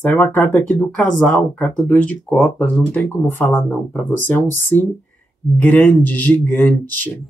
Saiu a carta aqui do casal, carta 2 de copas, não tem como falar não. Para você é um sim grande, gigante.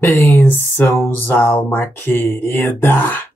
Bênçãos, alma querida,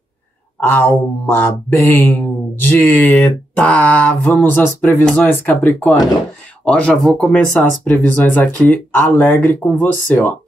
alma bendita. Vamos às previsões, Capricórnio. Ó, já vou começar as previsões aqui alegre com você, ó.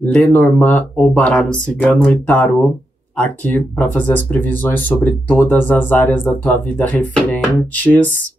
Lenormand ou baralho cigano e tarô aqui para fazer as previsões sobre todas as áreas da tua vida referentes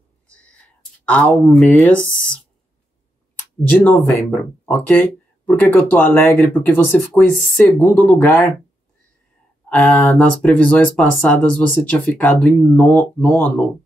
ao mês de novembro, ok? Por que, que eu tô alegre? Porque você ficou em segundo lugar. Ah, nas previsões passadas você tinha ficado em no, nono.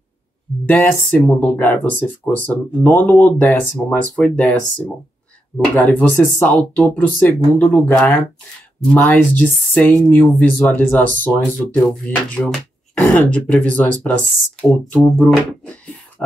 Décimo lugar você ficou. Nono ou décimo, mas foi décimo lugar. E você saltou para o segundo lugar. Mais de 100 mil visualizações do teu vídeo de previsões para outubro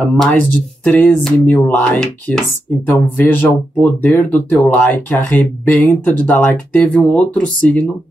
mais de 13 mil likes. Então veja o poder do teu like, arrebenta de dar like. Teve um outro signo,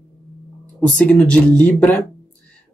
o signo de Libra,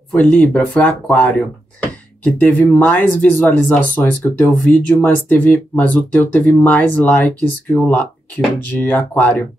foi Libra, foi Aquário, que teve mais visualizações que o teu vídeo, mas teve, mas o teu teve mais likes que o que o de Aquário.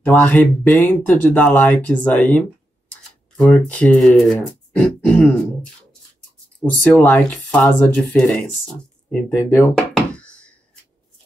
Então arrebenta de dar likes aí, porque o seu like faz a diferença. Entendeu?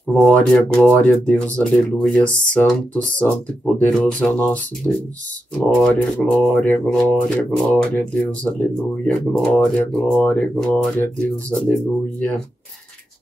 Glória, glória a Deus, aleluia, santo, santo e poderoso é o nosso Deus. Glória, glória, glória, glória a Deus, aleluia, glória, glória, glória a Deus, aleluia.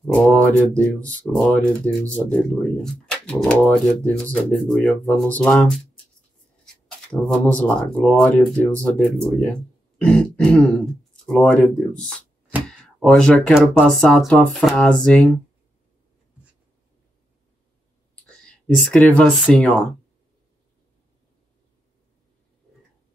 Glória a Deus, glória a Deus, aleluia. Glória a Deus, aleluia. Vamos lá? Então vamos lá. Glória a Deus, aleluia. glória a Deus. Hoje eu quero passar a tua frase, hein? Escreva assim, ó.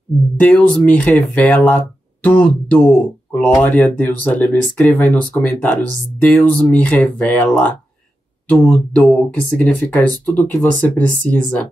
Deus me revela tudo. Glória a Deus, aleluia. Escreva aí nos comentários. Deus me revela tudo. O que significa isso? Tudo o que você precisa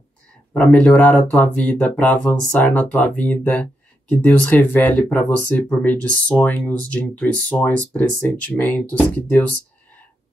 para melhorar a tua vida, para avançar na tua vida que Deus revele para você por meio de sonhos, de intuições, pressentimentos, que Deus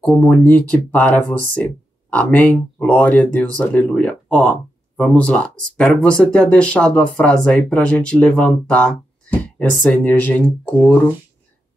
comunique para você. Amém? Glória a Deus, aleluia. Ó, vamos lá. Espero que você tenha deixado a frase aí para a gente levantar essa energia em coro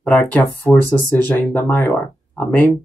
para que a força seja ainda maior. Amém?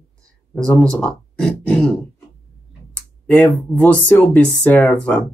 Mas vamos lá. É, você observa,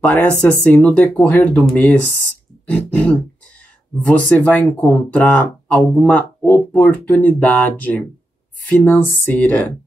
parece assim, no decorrer do mês, você vai encontrar alguma oportunidade financeira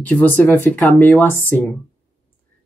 e que você vai ficar meio assim.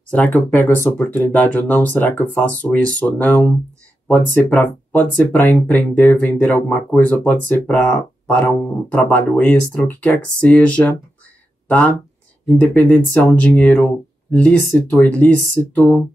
Será que eu pego essa oportunidade ou não? Será que eu faço isso ou não? Pode ser para pode ser para empreender, vender alguma coisa, ou pode ser para para um trabalho extra, o que quer que seja, tá? Independente se é um dinheiro lícito ou ilícito,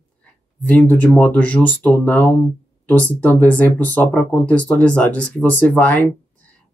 vindo de modo justo ou não, Estou citando exemplos só para contextualizar. Diz que você vai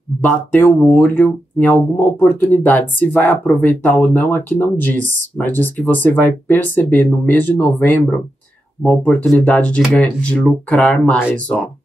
bater o olho em alguma oportunidade. Se vai aproveitar ou não, aqui não diz, mas diz que você vai perceber no mês de novembro uma oportunidade de, ganhar, de lucrar mais, ó.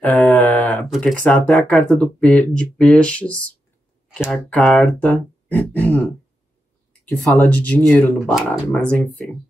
É, porque aqui está até a carta do pe de peixes, que é a carta que fala de dinheiro no baralho, mas enfim.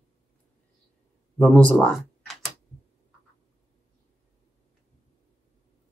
Vamos lá.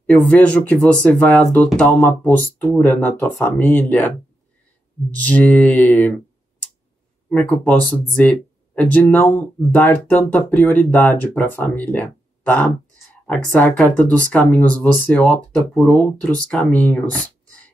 Eu vejo que você vai adotar uma postura na tua família de. Como é que eu posso dizer? De não dar tanta prioridade para a família, tá? Aqui sai a carta dos caminhos, você opta por outros caminhos.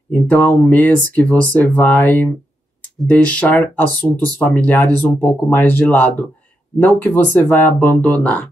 Então é um mês que você vai deixar assuntos familiares um pouco mais de lado. Não que você vai abandonar,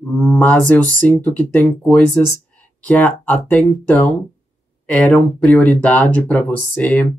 mas eu sinto que tem coisas que até então eram prioridade para você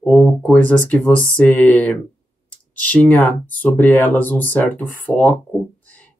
ou coisas que você tinha sobre elas um certo foco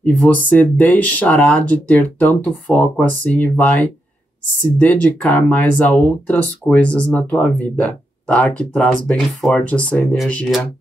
e você deixará de ter tanto foco assim e vai se dedicar mais a outras coisas na tua vida, tá? Que traz bem forte essa energia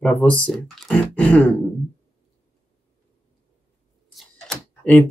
para você.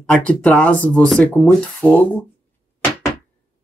Aqui traz você com muito fogo,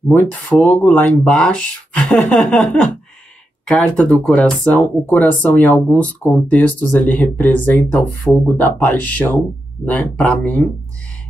muito fogo lá embaixo. Carta do coração. O coração, em alguns contextos, ele representa o fogo da paixão, né? Para mim.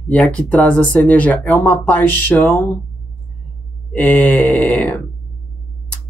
E aqui traz essa energia. É uma paixão. É...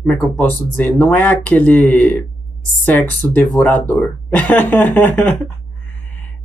Como é que eu posso dizer? Não é aquele sexo devorador.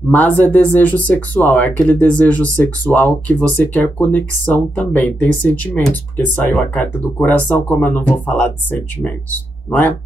Mas é desejo sexual, é aquele desejo sexual que você quer conexão também, tem sentimentos, porque saiu a carta do coração, como eu não vou falar de sentimentos não é?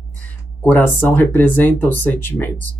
Coração representa os sentimentos.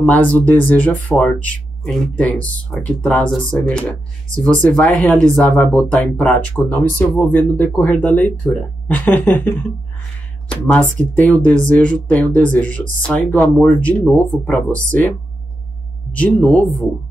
Mas o desejo é forte, é intenso. Aqui traz essa energia. Se você vai realizar, vai botar em prática ou não, isso eu vou ver no decorrer da leitura. Mas que tem o desejo, tem o desejo. Saindo amor de novo para você. De novo.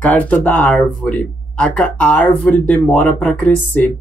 Carta da árvore. A, a árvore demora para crescer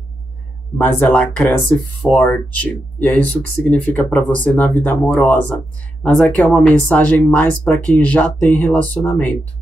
mas ela cresce forte. E é isso que significa para você na vida amorosa. Mas aqui é uma mensagem mais para quem já tem relacionamento.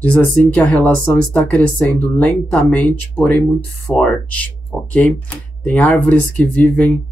Diz assim que a relação está crescendo lentamente, porém muito forte, ok? Tem árvores que vivem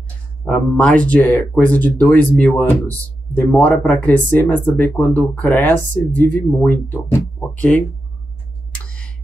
mais de coisa de dois mil anos. Demora para crescer, mas também quando cresce, vive muito, ok?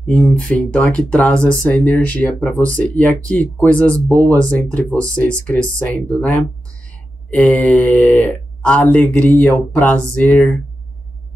Enfim, então aqui traz essa energia para você. E aqui, coisas boas entre vocês crescendo, né? É, a alegria, o prazer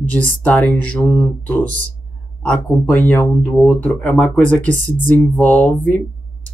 de estarem juntos, a companhia um do outro, é uma coisa que se desenvolve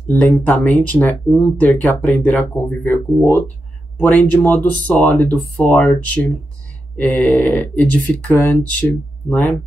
lentamente, né? Um ter que aprender a conviver com o outro, porém de modo sólido, forte, é, edificante, né?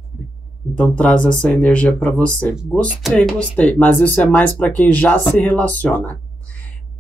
Então traz essa energia para você. Gostei, gostei. Mas isso é mais para quem já se relaciona.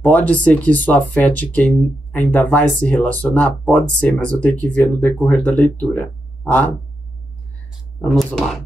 Pode ser que isso afete quem ainda vai se relacionar? Pode ser, mas eu tenho que ver no decorrer da leitura. Tá? Vamos lá.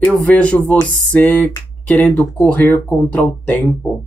Eu vejo você querendo correr contra o tempo.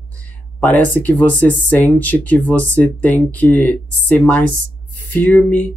Parece que você sente que você tem que ser mais firme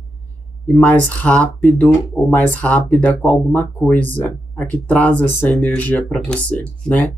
e mais rápido ou mais rápida com alguma coisa. A que traz essa energia para você, né?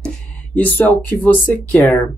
Isso é o que você quer,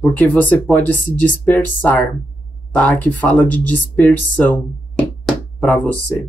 porque você pode se dispersar, tá? Que fala de dispersão para você.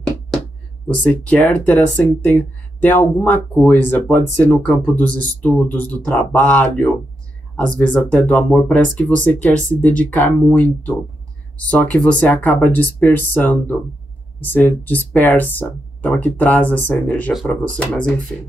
Você quer ter essa intenção, tem alguma coisa, pode ser no campo dos estudos, do trabalho, às vezes até do amor, parece que você quer se dedicar muito, só que você acaba dispersando você dispersa. Então aqui traz essa energia para você, mas enfim.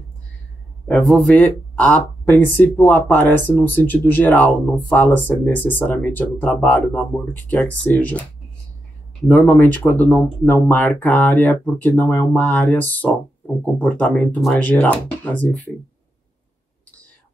Eu vou ver, a princípio aparece num sentido geral, não fala se necessariamente é no trabalho, no amor, o que quer que seja. Normalmente, quando não, não marca a área, é porque não é uma área só, é um comportamento mais geral, mas enfim.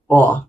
Ó,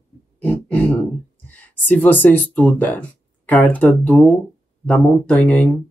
se você estuda carta do da montanha, hein?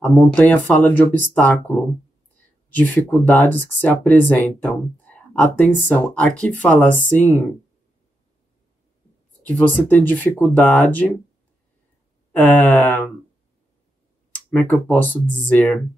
A montanha fala de obstáculo, dificuldades que se apresentam. Atenção, aqui fala assim que você tem dificuldade. Uh, como é que eu posso dizer?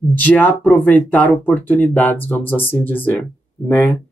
De aproveitar oportunidades, vamos assim dizer, né?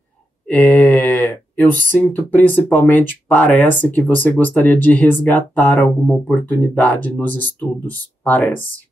É, eu sinto principalmente, parece que você gostaria de resgatar alguma oportunidade nos estudos, parece.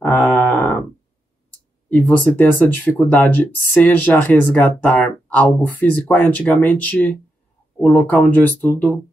Ah, e você tem essa dificuldade, seja resgatar algo físico. Ah, antigamente, o local onde eu estudo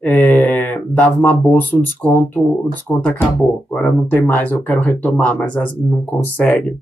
é, dava uma bolsa, um desconto, o desconto acabou. Agora não tem mais, eu quero retomar, mas não consegue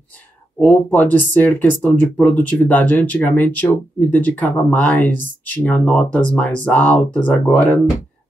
ou pode ser questão de produtividade. Antigamente eu me dedicava mais, tinha notas mais altas, agora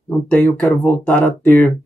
não tenho, quero voltar a ter,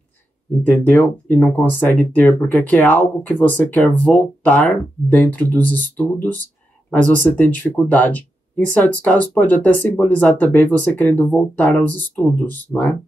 entendeu? E não consegue ter, porque aqui é algo que você quer voltar dentro dos estudos, mas você tem dificuldade. Em certos casos pode até simbolizar também você querendo voltar aos estudos, não é?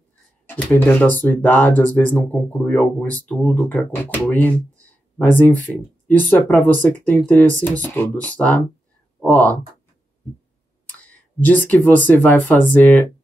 Dependendo da sua idade, às vezes não concluiu algum estudo, quer concluir, mas enfim. Isso é para você que tem interesse em estudos, tá? Ó, diz que você vai fazer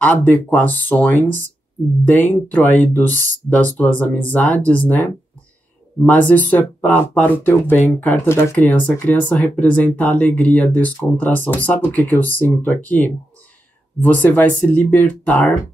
adequações dentro aí dos, das tuas amizades, né? Mas isso é pra, para o teu bem. Carta da criança. A criança representa a alegria, a descontração. Sabe o que, que eu sinto aqui? Você vai se libertar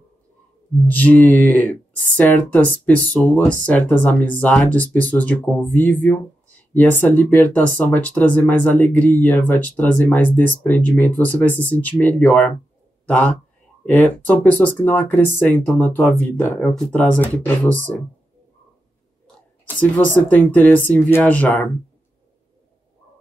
de certas pessoas, certas amizades, pessoas de convívio, e essa libertação vai te trazer mais alegria, vai te trazer mais desprendimento, você vai se sentir melhor, tá? É, são pessoas que não acrescentam na tua vida, é o que traz aqui para você. Se você tem interesse em viajar,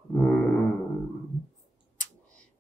hum,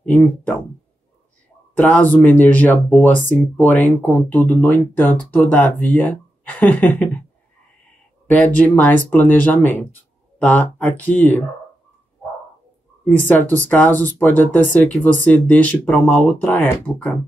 então, traz uma energia boa, sim, porém, contudo, no entanto, todavia, pede mais planejamento tá? Aqui, em certos casos, pode até ser que você deixe para uma outra época.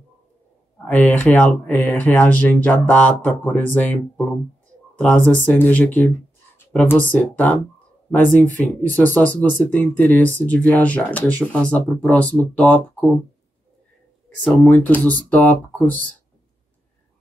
É, real, é, reagende a data, por exemplo. Traz essa energia aqui para você, tá? Mas enfim, isso é só se você tem interesse de viajar. Deixa eu passar para o próximo tópico, que são muitos os tópicos.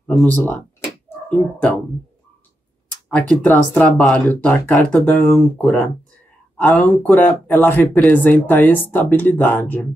Vamos lá. Então, Aqui traz trabalho, tá? Carta da âncora. A âncora, ela representa a estabilidade.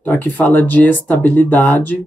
Então aqui fala de estabilidade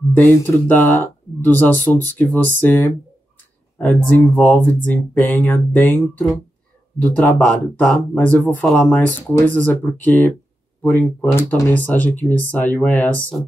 dentro da, dos assuntos que você é, desenvolve, desempenha dentro do trabalho, tá? Mas eu vou falar mais coisas, é porque, por enquanto, a mensagem que me saiu é essa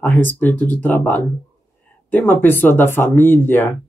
a respeito de trabalho. Tem uma pessoa da família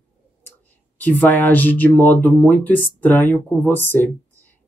que vai agir de modo muito estranho com você.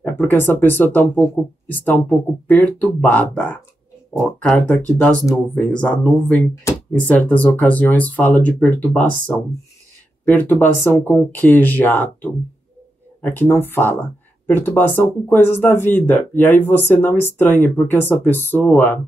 É porque essa pessoa tá um pouco, está um pouco perturbada. Ó, carta aqui das nuvens. A nuvem, em certas ocasiões, fala de perturbação. Perturbação com o que, Jato? Aqui não fala. Perturbação com coisas da vida. E aí você não estranha, porque essa pessoa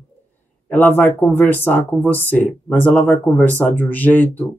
ela vai conversar com você, mas ela vai conversar de um jeito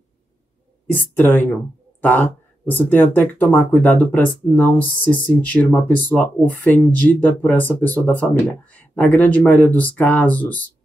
estranho, tá? Você tem até que tomar cuidado para não se sentir uma pessoa ofendida por essa pessoa da família. Na grande maioria dos casos,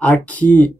aqui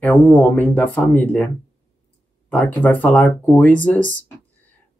é um homem da família, tá? Que vai falar coisas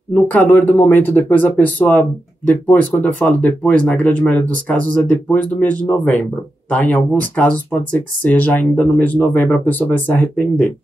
no calor do momento, depois a pessoa, depois, quando eu falo depois, na grande maioria dos casos é depois do mês de novembro, tá? Em alguns casos pode ser que seja ainda no mês de novembro, a pessoa vai se arrepender.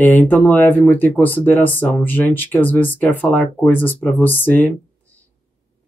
É, então não leve muito em consideração. Gente que às vezes quer falar coisas para você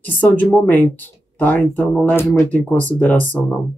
que são de momento, tá? Então não leve muito em consideração, não.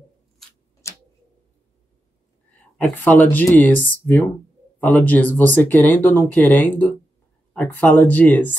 É que fala de ex, viu? Fala de ex. Você querendo ou não querendo, é que fala de ex.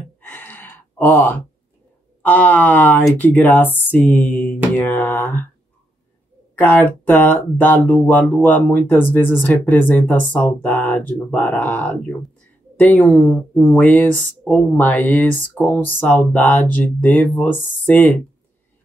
Ó. Ai, que gracinha carta da lua. A lua muitas vezes representa a saudade no baralho. Tem um, um ex ou uma ex com saudade de você.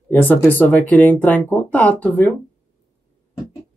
E essa pessoa vai querer entrar em contato, viu?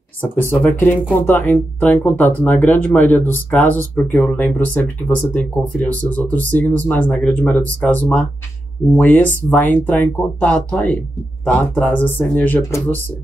Essa pessoa vai querer entrar em contato na grande maioria dos casos, porque eu lembro sempre que você tem que conferir os seus outros signos, mas na grande maioria dos casos uma, um ex vai entrar em contato aí, tá? Traz essa energia para você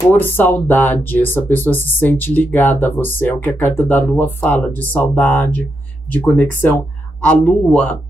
por saudade. Essa pessoa se sente ligada a você. É o que a carta da lua fala, de saudade, de conexão. A lua,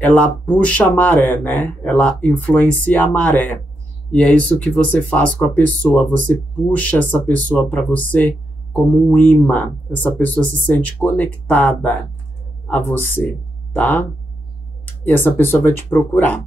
ela puxa a maré, né? Ela influencia a maré. E é isso que você faz com a pessoa. Você puxa essa pessoa para você como um imã. Essa pessoa se sente conectada a você, tá? E essa pessoa vai te procurar.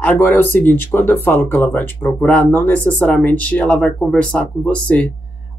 Agora é o seguinte, quando eu falo que ela vai te procurar, não necessariamente ela vai conversar com você.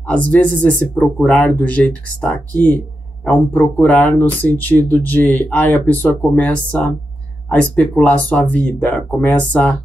Às vezes esse procurar do jeito que está aqui é um procurar no sentido de, ai, a pessoa começa a especular sua vida, começa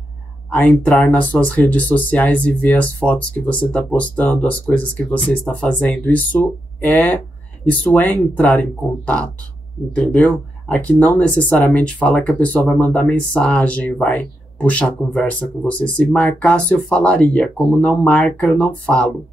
a entrar nas suas redes sociais e ver as fotos que você está postando, as coisas que você está fazendo. Isso é isso é entrar em contato, entendeu? Aqui não necessariamente fala que a pessoa vai mandar mensagem, vai puxar conversa com você. Se marcasse, eu falaria. Como não marca, eu não falo.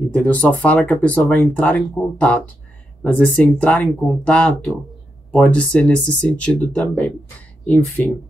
Entendeu? Só fala que a pessoa vai entrar em contato. Mas esse entrar em contato pode ser nesse sentido também. Enfim,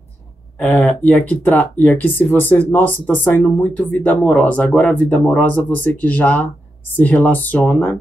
É, e, aqui tra e aqui, se você. Nossa, tá saindo muito vida amorosa. Agora, a vida amorosa, você que já se relaciona.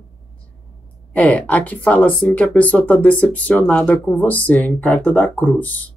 É, aqui fala assim que a pessoa tá decepcionada com você, em carta da cruz.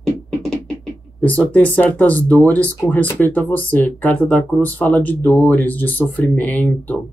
Pessoa tem certas dores com respeito a você. Carta da cruz fala de dores, de sofrimento,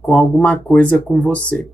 com alguma coisa com você.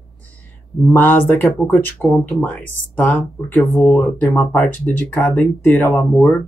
Mas daqui a pouco eu te conto mais, tá? Porque eu vou eu tenho uma parte dedicada inteira ao amor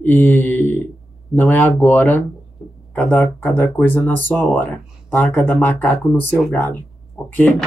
e não é agora, cada, cada coisa na sua hora, tá? Cada macaco no seu galho, ok?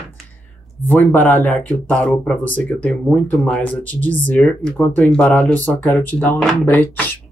Vou embaralhar aqui o tarô para você que eu tenho muito mais a te dizer. Enquanto eu embaralho, eu só quero te dar um lembrete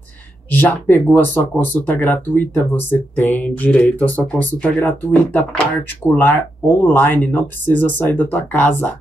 já pegou a sua consulta gratuita? Você tem direito à sua consulta gratuita particular online. Não precisa sair da tua casa.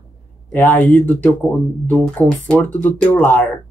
É aí do teu do conforto do teu lar,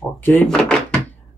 ok?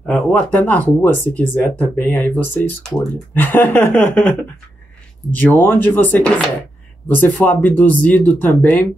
Uh, ou até na rua, se quiser também. Aí você escolhe. De onde você quiser. Você for abduzido também,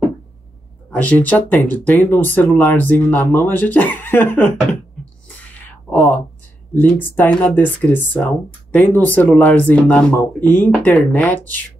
a gente atende. Tendo um celularzinho na mão, a gente. Ó, Link está aí na descrição. Tendo um celularzinho na mão e internet,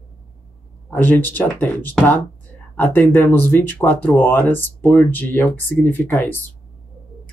a gente te atende, tá? Atendemos 24 horas por dia. O que significa isso?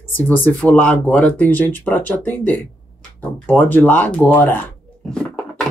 Se você for lá agora, tem gente para te atender. Então pode ir lá agora.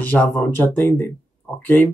Já vão te atender, ok?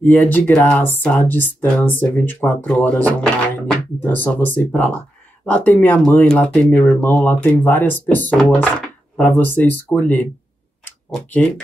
E é de graça, à distância, 24 horas online. Então é só você ir para lá. Lá tem minha mãe, lá tem meu irmão, lá tem várias pessoas para você escolher, ok?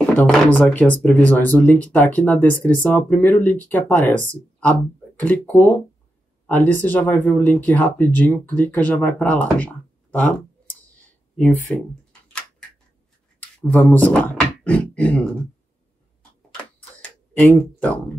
Então vamos aqui as previsões. O link está aqui na descrição, é o primeiro link que aparece. A, clicou, ali você já vai ver o link rapidinho, clica já vai para lá já, tá? Enfim. Vamos lá. Então,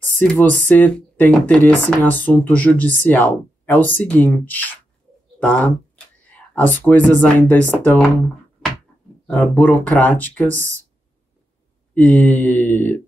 se você tem interesse em assunto judicial, é o seguinte, tá? As coisas ainda estão uh, burocráticas e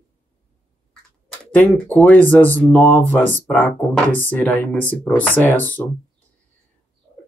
tem coisas novas para acontecer aí nesse processo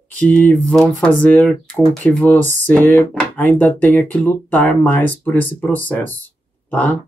que vão fazer com que você ainda tenha que lutar mais por esse processo, tá?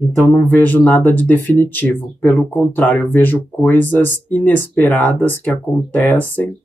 Então não vejo nada de definitivo, pelo contrário, eu vejo coisas inesperadas que acontecem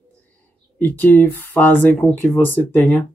e que fazem com que você tenha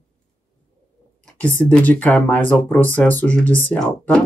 que se dedicar mais ao processo judicial, tá?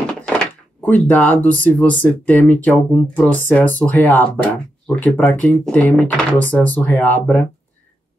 Cuidado se você teme que algum processo reabra, porque para quem teme que processo reabra,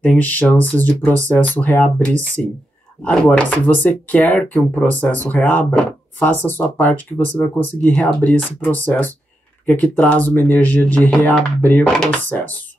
tem chances de processo reabrir sim. Agora, se você quer que um processo reabra, faça a sua parte que você vai conseguir reabrir esse processo, porque aqui traz uma energia de reabrir processo.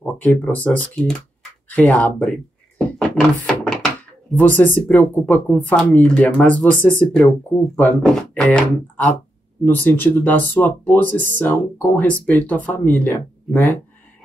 Ok? Processo que reabre. Enfim, você se preocupa com família, mas você se preocupa é, a, no sentido da sua posição com respeito à família, né?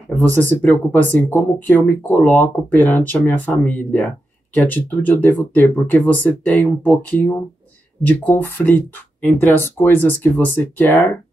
Você se preocupa assim, como que eu me coloco perante a minha família? Que atitude eu devo ter? Porque você tem um pouquinho de conflito entre as coisas que você quer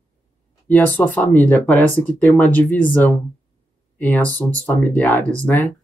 e a sua família. Parece que tem uma divisão em assuntos familiares, né?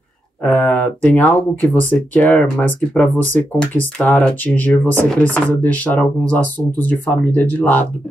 Uh, tem algo que você quer, mas que para você conquistar, atingir, você precisa deixar alguns assuntos de família de lado.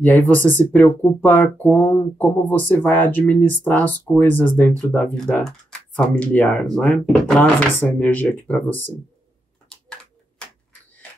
E aí você se preocupa com como você vai administrar as coisas dentro da vida familiar, não é? Traz essa energia aqui para você.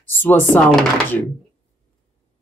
Sua saúde.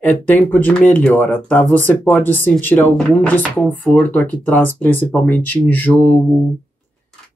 É tempo de melhora, tá? Você pode sentir algum desconforto, aqui traz principalmente enjoo,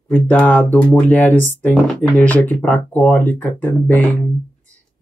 Cuidado, mulheres têm energia aqui para cólica também.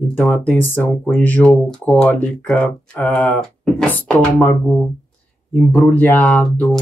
Então, atenção com enjoo, cólica, estômago embrulhado,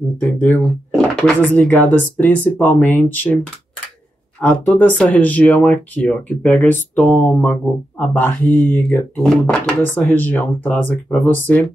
entendeu? Coisas ligadas principalmente a toda essa região aqui, ó, que pega estômago, a barriga, tudo, toda essa região traz aqui para você.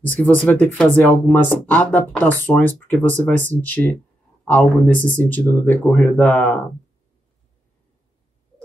Diz que você vai ter que fazer algumas adaptações, porque você vai sentir algo nesse sentido no decorrer da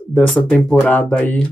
dessa temporada aí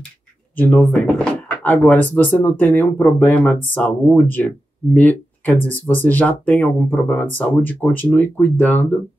de novembro. Agora, se você não tem nenhum problema de saúde, me, quer dizer, se você já tem algum problema de saúde, continue cuidando,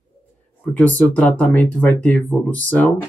porque o seu tratamento vai ter evolução,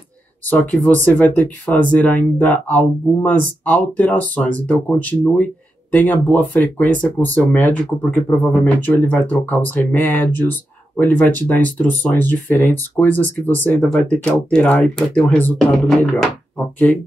só que você vai ter que fazer ainda algumas alterações. Então continue, tenha boa frequência com o seu médico, porque provavelmente ele vai trocar os remédios, ou ele vai te dar instruções diferentes, coisas que você ainda vai ter que alterar para ter um resultado melhor, ok?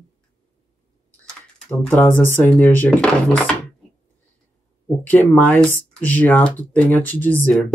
Então traz essa energia aqui para você. O que mais Giato tem a te dizer?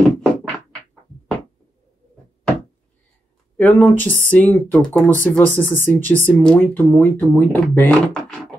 Eu não te sinto como se você se sentisse muito, muito, muito bem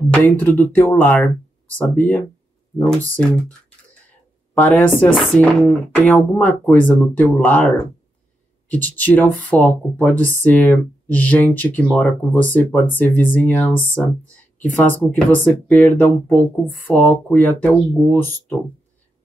dentro do teu lar, sabia? Não sinto parece assim, tem alguma coisa no teu lar que te tira o foco. Pode ser gente que mora com você, pode ser vizinhança, que faz com que você perda um pouco o foco e até o gosto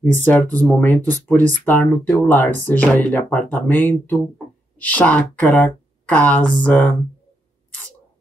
em certos momentos por estar no teu lar, seja ele apartamento, chácara, casa,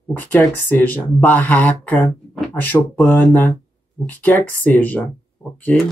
o que quer que seja, barraca, a chopana, o que quer que seja, ok?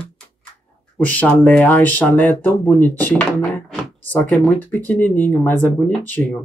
O chalé. Ai, chalé é tão bonitinho, né? Só que é muito pequenininho, mas é bonitinho.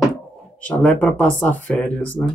Chalé para passar férias, né?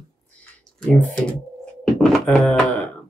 Enfim. Uh,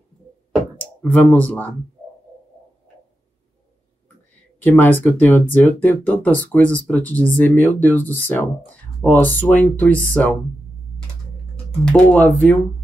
vamos lá. O que mais que eu tenho a dizer? Eu tenho tantas coisas para te dizer, meu Deus do céu. Ó, sua intuição. Boa, viu?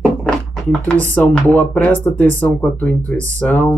Intuição boa, presta atenção com a tua intuição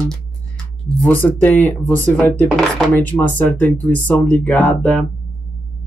você tem, você vai ter principalmente uma certa intuição ligada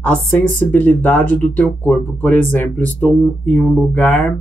à sensibilidade do teu corpo. Por exemplo, estou em um lugar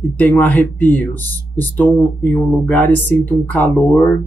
e tenho arrepios. Estou em um lugar e sinto um calor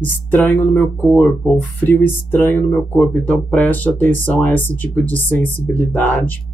estranho no meu corpo, ou frio estranho no meu corpo. Então preste atenção a esse tipo de sensibilidade,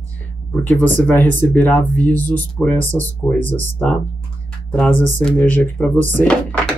porque você vai receber avisos por essas coisas, tá? Traz essa energia aqui para você.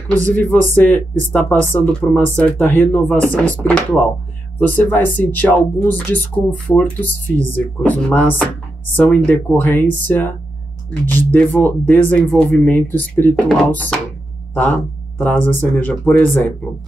Inclusive, você está passando por uma certa renovação espiritual. Você vai sentir alguns desconfortos físicos, mas são em decorrência de desenvolvimento espiritual seu, tá? Traz essa energia. Por exemplo,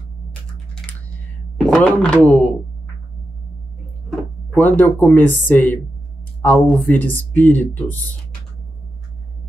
quando quando eu comecei a ouvir espíritos,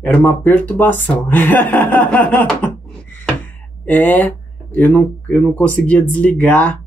era uma perturbação. é, eu não, eu não conseguia desligar.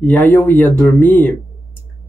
E aí eu ia dormir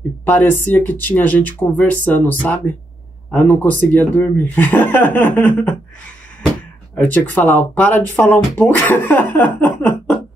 e parecia que tinha gente conversando, sabe? Aí eu não conseguia dormir. eu tinha que falar, para de falar um pouco.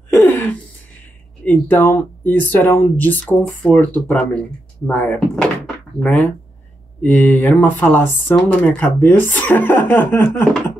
então, isso era um desconforto para mim na época, né? E era uma falação na minha cabeça.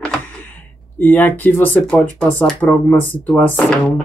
E aqui você pode passar por alguma situação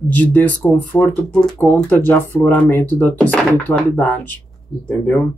de desconforto por conta de afloramento da tua espiritualidade, entendeu?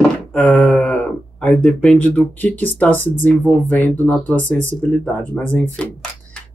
Uh, aí depende do que, que está se desenvolvendo na tua sensibilidade, mas enfim.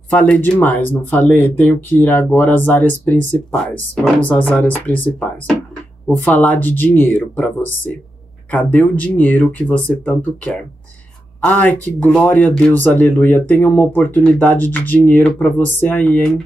Falei demais, não falei? Tenho que ir agora às áreas principais. Vamos às áreas principais. Vou falar de dinheiro para você. Cadê o dinheiro que você tanto quer? Ai, que glória a Deus, aleluia. Tem uma oportunidade de dinheiro para você aí, hein?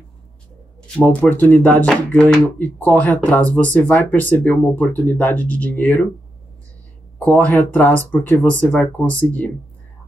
Uma oportunidade de ganho e corre atrás. Você vai perceber uma oportunidade de dinheiro, corre atrás porque você vai conseguir.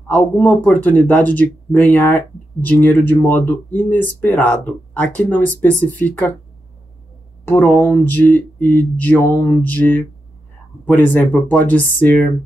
Alguma oportunidade de ganhar dinheiro de modo inesperado. Aqui não especifica por onde e de onde. Por exemplo, pode ser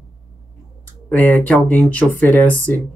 é, que alguém te oferece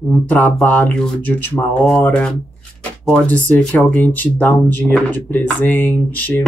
um trabalho de última hora, pode ser que alguém te dá um dinheiro de presente,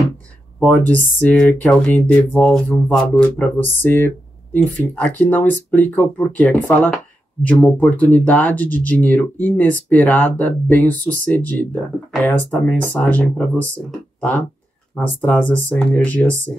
pode ser que alguém devolve um valor para você. Enfim, aqui não explica o porquê, aqui fala de uma oportunidade de dinheiro inesperada, bem sucedida. É esta mensagem para você, tá? Mas traz essa energia assim.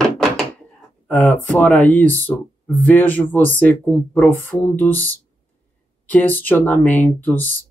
Uh, fora isso, vejo você com profundos questionamentos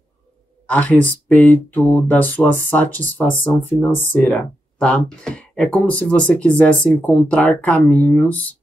a respeito da sua satisfação financeira, tá? É como se você quisesse encontrar caminhos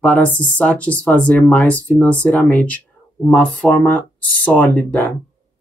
para se satisfazer mais financeiramente, uma forma sólida,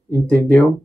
entendeu?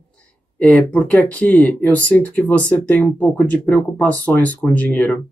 É, porque aqui eu sinto que você tem um pouco de preocupações com dinheiro,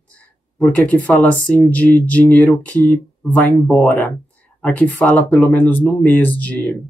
porque aqui fala assim de dinheiro que vai embora. Aqui fala, pelo menos no mês de,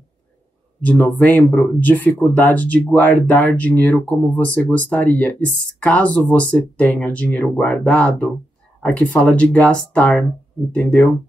de novembro, dificuldade de guardar dinheiro como você gostaria. E caso você tenha dinheiro guardado, aqui fala de gastar, entendeu?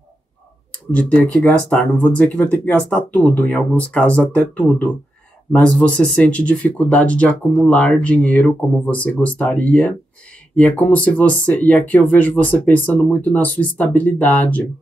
De ter que gastar. Não vou dizer que vai ter que gastar tudo, em alguns casos até tudo mas você sente dificuldade de acumular dinheiro como você gostaria. E é como se você. E aqui eu vejo você pensando muito na sua estabilidade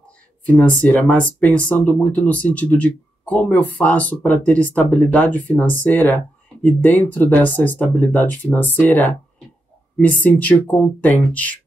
financeira, mas pensando muito no sentido de como eu faço para ter estabilidade financeira e dentro dessa estabilidade financeira me sentir contente.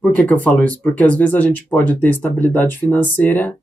Por que, que eu falo isso? Porque às vezes a gente pode ter estabilidade financeira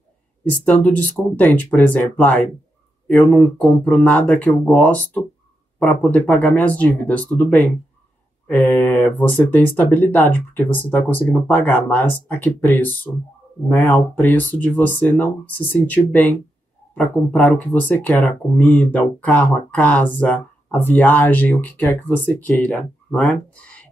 estando descontente, por exemplo. Ai, eu não compro nada que eu gosto para poder pagar minhas dívidas, tudo bem. É, você tem estabilidade porque você está conseguindo pagar, mas a que preço? Né? Ao preço de você não se sentir bem para comprar o que você quer, a comida, o carro, a casa, a viagem, o que quer que você queira, não é?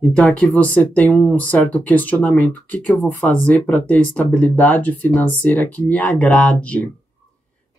Então aqui você tem um certo questionamento: o que, que eu vou fazer para ter estabilidade financeira que me agrade?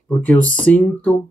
Porque eu sinto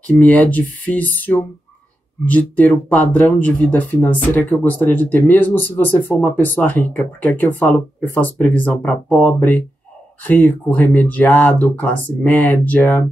que me é difícil de ter o padrão de vida financeira que eu gostaria de ter, mesmo se você for uma pessoa rica, porque aqui eu falo, eu faço previsão para pobre, rico, remediado, classe média,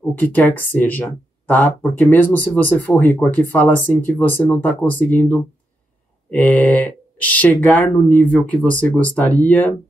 o que quer que seja, tá? Porque mesmo se você for rico, aqui fala assim que você não está conseguindo é, chegar no nível que você gostaria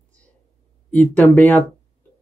e também a,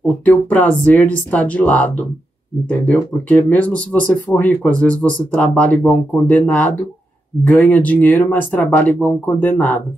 o teu prazer está de lado entendeu? Porque mesmo se você for rico, às vezes você trabalha igual um condenado, ganha dinheiro, mas trabalha igual um condenado.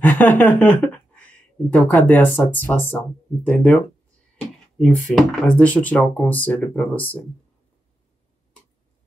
então, cadê a satisfação? Entendeu? Enfim, mas deixa eu tirar o conselho para você.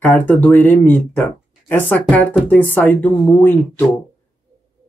carta do eremita. Essa carta tem saído muito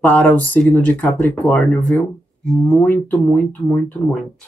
para o signo de Capricórnio, viu? Muito, muito, muito, muito.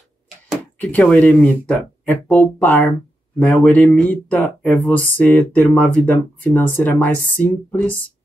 O que, que é o eremita? É poupar. Né? O eremita é você ter uma vida financeira mais simples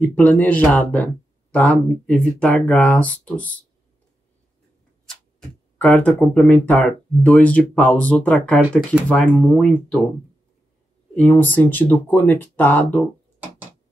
e planejada, tá? Evitar gastos. Carta complementar, dois de paus. Outra carta que vai muito em um sentido conectado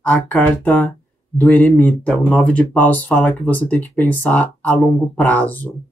à carta do eremita. O nove de paus fala que você tem que pensar a longo prazo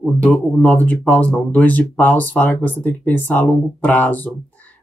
o, do, o nove de paus não, dois de paus fala que você tem que pensar a longo prazo.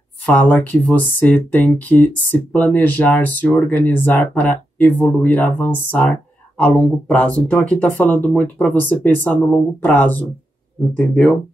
Fala que você tem que se planejar, se organizar para evoluir, avançar a longo prazo. Então aqui está falando muito para você pensar no longo prazo, entendeu?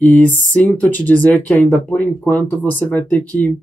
E sinto te dizer que ainda por enquanto você vai ter que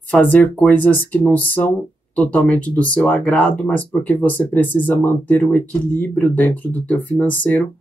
fazer coisas que não são totalmente do seu agrado, mas porque você precisa manter o equilíbrio dentro do teu financeiro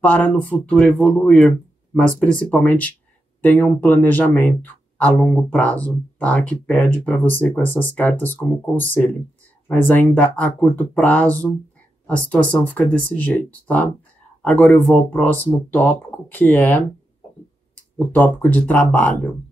para no futuro evoluir, mas principalmente tenha um planejamento a longo prazo, tá? Que pede para você com essas cartas como conselho. Mas ainda a curto prazo, a situação fica desse jeito, tá? Agora eu vou ao próximo tópico, que é o tópico de trabalho.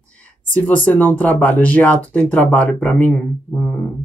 Se você não trabalha, Giato tem trabalho para mim? Hum.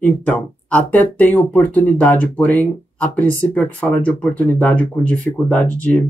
Então, até tem oportunidade, porém a princípio é que fala de oportunidade com dificuldade de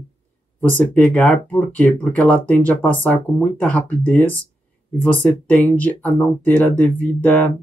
você pegar, por quê? Porque ela tende a passar com muita rapidez e você tende a não ter a devida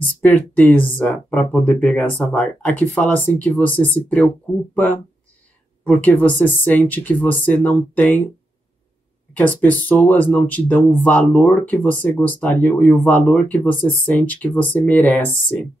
esperteza para poder pegar essa vaga. Aqui fala assim que você se preocupa porque você sente que você não tem que as pessoas não te dão o valor que você gostaria e o valor que você sente que você merece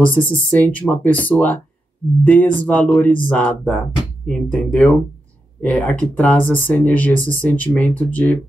você se sente uma pessoa desvalorizada, entendeu? É, aqui traz essa energia, esse sentimento de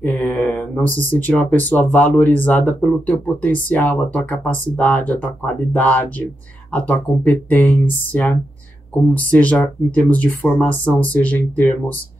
é, não se sentir uma pessoa valorizada pelo teu potencial, a tua capacidade, a tua qualidade, a tua competência, como seja em termos de formação, seja em termos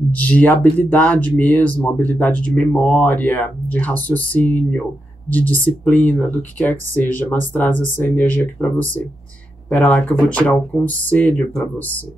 de habilidade mesmo, habilidade de memória, de raciocínio, de disciplina, do que quer que seja, mas traz essa energia aqui para você. Espera lá que eu vou tirar o conselho para você.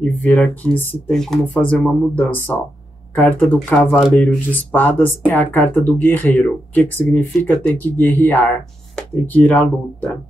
E ver aqui se tem como fazer uma mudança, ó. Carta do Cavaleiro de Espadas é a carta do guerreiro. O que, que significa? Tem que guerrear, tem que ir à luta.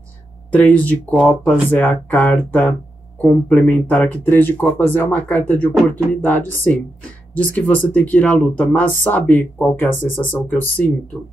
Três de Copas é a carta complementar aqui, três de copas é uma carta de oportunidade, sim. Diz que você tem que ir à luta, mas sabe qual que é a sensação que eu sinto?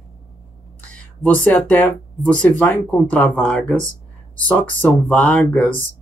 Você até, você vai encontrar vagas, só que são vagas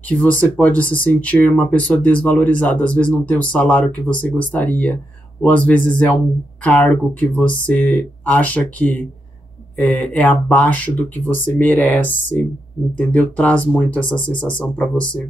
que você pode se sentir uma pessoa desvalorizada, às vezes não tem o salário que você gostaria, ou às vezes é um cargo que você acha que é, é abaixo do que você merece, entendeu? Traz muito essa sensação para você.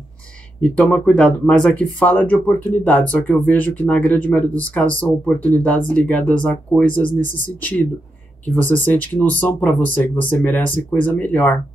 E toma cuidado, mas aqui fala de oportunidades, só que eu vejo que na grande maioria dos casos são oportunidades ligadas a coisas nesse sentido, que você sente que não são para você, que você merece coisa melhor,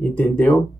entendeu?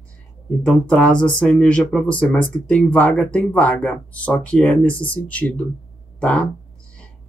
Então traz essa energia para você, mas que tem vaga, tem vaga, só que é nesse sentido, tá?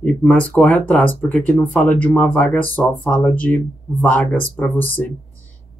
E, mas corre atrás, porque aqui não fala de uma vaga só, fala de vagas para você.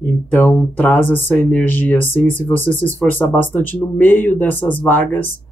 Então, traz essa energia assim. Se você se esforçar bastante no meio dessas vagas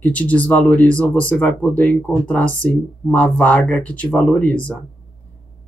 que te desvalorizam, você vai poder encontrar, sim, uma vaga que te valoriza.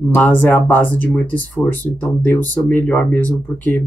Mas é a base de muito esforço. Então, dê o seu melhor mesmo, porque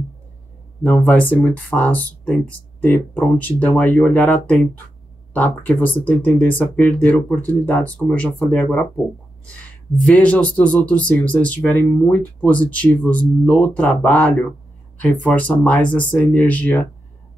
não vai ser muito fácil. Tem que ter prontidão aí, olhar atento tá? Porque você tem tendência a perder oportunidades, como eu já falei agora há pouco. Veja os teus outros signos, se eles estiverem muito positivos no trabalho, reforça mais essa energia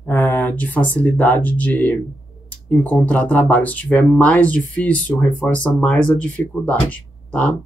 é, de facilidade de encontrar trabalho. Se estiver mais difícil, reforça mais a dificuldade, tá?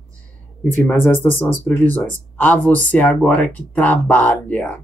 Enfim, mas estas são as previsões. A você agora que trabalha,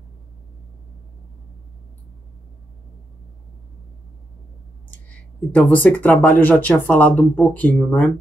Então, você que trabalha, eu já tinha falado um pouquinho, né?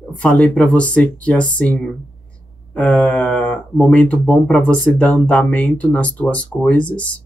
Eu falei para você que, assim, uh, momento bom para você dar andamento nas tuas coisas.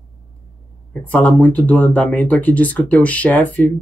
É fala muito do andamento. Aqui diz que o teu chefe,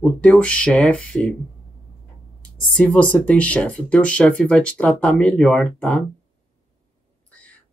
o teu chefe, se você tem chefe, o teu chefe vai te tratar melhor, tá? O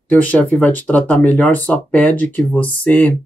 teu chefe vai te tratar melhor, só pede que você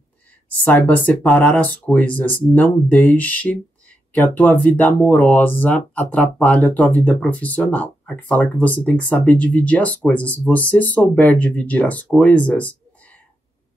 saiba separar as coisas. Não deixe que a tua vida amorosa atrapalha a tua vida profissional. Aqui fala que você tem que saber dividir as coisas. Se você souber dividir as coisas,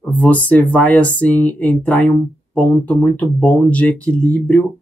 você vai assim entrar em um ponto muito bom de equilíbrio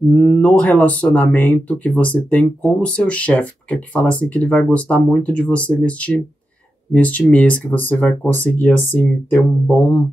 no relacionamento que você tem com o seu chefe, porque aqui fala assim que ele vai gostar muito de você neste neste mês que você vai conseguir assim ter um bom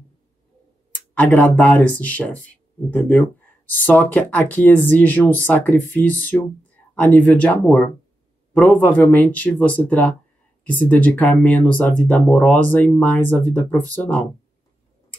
agradar esse chefe, entendeu? Só que aqui exige um sacrifício a nível de amor. Provavelmente você terá que se dedicar menos à vida amorosa e mais à vida profissional.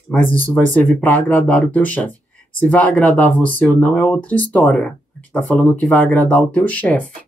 Mas isso vai servir para agradar o teu chefe. Se vai agradar você ou não é outra história. Aqui está falando que vai agradar o teu chefe.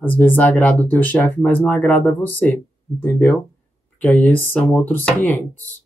Às vezes agrada o teu chefe, mas não agrada você, entendeu? Porque aí esses são outros 500.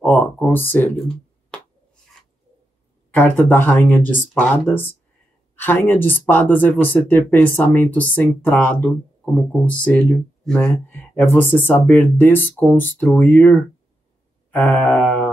Ó, conselho. Carta da Rainha de Espadas. Rainha de Espadas é você ter pensamento centrado como conselho, né? É você saber desconstruir uh,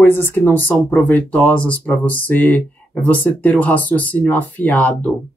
coisas que não são proveitosas para você. É você ter o raciocínio afiado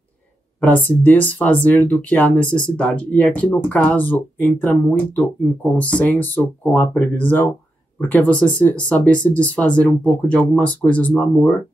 para se desfazer do que há necessidade. E aqui no caso entra muito em consenso com a previsão porque é você se, saber se desfazer um pouco de algumas coisas no amor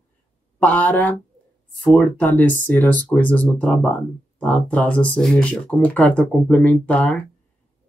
para fortalecer as coisas no trabalho, tá? Traz essa energia. Como carta complementar,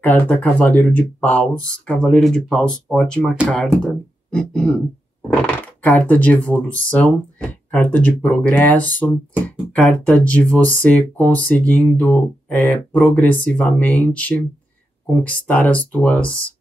carta Cavaleiro de Paus. Cavaleiro de Paus, ótima carta. carta de evolução, carta de progresso, carta de você conseguindo é, progressivamente conquistar as tuas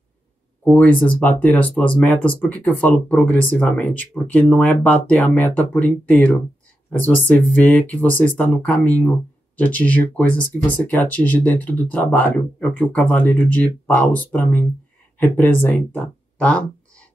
coisas, bater as tuas metas. Por que, que eu falo progressivamente? Porque não é bater a meta por inteiro, mas você vê que você está no caminho de atingir coisas que você quer atingir dentro do trabalho. É o que o cavaleiro de paus para mim representa, tá?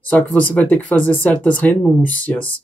Só que você vai ter que fazer certas renúncias.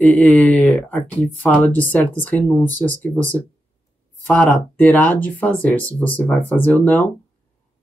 E aqui fala de certas renúncias que você fará, terá de fazer. Se você vai fazer ou não,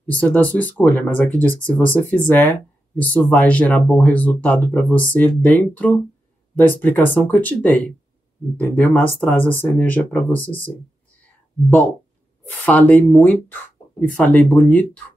isso é da sua escolha, mas aqui diz que se você fizer, isso vai gerar bom resultado para você dentro da explicação que eu te dei. Entendeu? Mas traz essa energia para você sim. Bom, falei muito e falei bonito.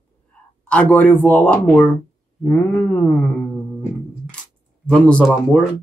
Agora eu vou ao amor. Hum, Vamos ao amor?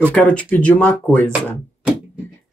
Eu quero te pedir uma coisa.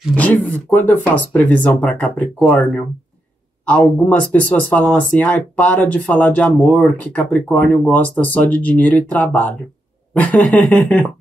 De, quando eu faço previsão para Capricórnio, algumas pessoas falam assim: ai, para de falar de amor, que Capricórnio gosta só de dinheiro e trabalho.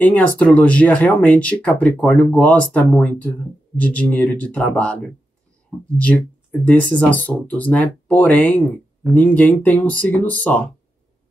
em astrologia, realmente, Capricórnio gosta muito de dinheiro e de trabalho, de, desses assuntos, né? Porém, ninguém tem um signo só.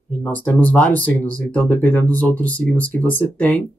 Nós temos vários signos, então, dependendo dos outros signos que você tem,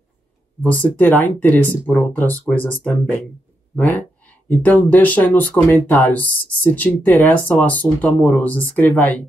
você terá interesse por outras coisas também, né? Então, deixa aí nos comentários se te interessa o assunto amoroso. Escreva aí.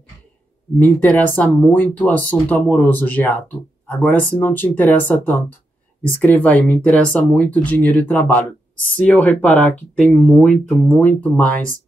Me interessa muito o assunto amoroso, Giato. Agora, se não te interessa tanto, escreva aí. Me interessa muito dinheiro e trabalho. Se eu reparar que tem muito, muito mais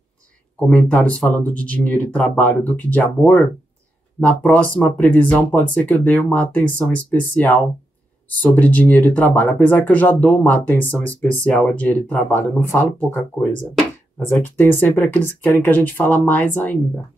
comentários falando de dinheiro e trabalho do que de amor, na próxima previsão pode ser que eu dê uma atenção especial sobre dinheiro e trabalho. Apesar que eu já dou uma atenção especial a dinheiro e trabalho, eu não falo pouca coisa. Mas é que tem sempre aqueles que querem que a gente fala mais ainda.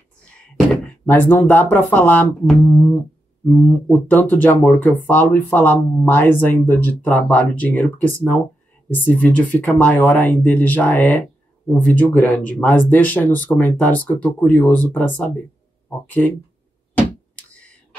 mas não dá para falar o tanto de amor que eu falo e falar mais ainda de trabalho e dinheiro, porque senão esse vídeo fica maior ainda, ele já é um vídeo grande. Mas deixa aí nos comentários que eu estou curioso para saber, ok?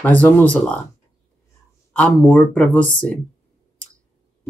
Mas vamos lá amor para você.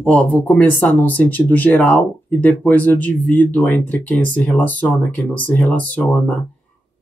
Ó, vou começar num sentido geral e depois eu divido entre quem se relaciona, quem não se relaciona,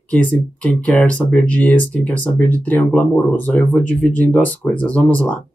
quem, se, quem quer saber de ex, quem quer saber de triângulo amoroso. Aí eu vou dividindo as coisas. Vamos lá.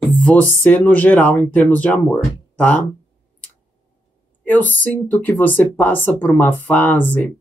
Você no geral em termos de amor, tá? Eu sinto que você passa por uma fase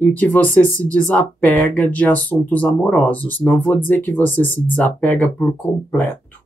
em que você se desapega de assuntos amorosos. Não vou dizer que você se desapega por completo,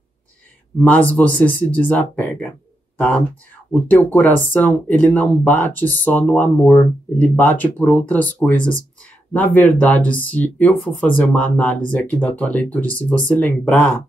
mas você se desapega, tá? O teu coração, ele não bate só no amor, ele bate por outras coisas. Na verdade, se eu for fazer uma análise aqui da tua leitura e se você lembrar,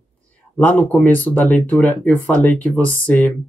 lá no começo da leitura eu falei que você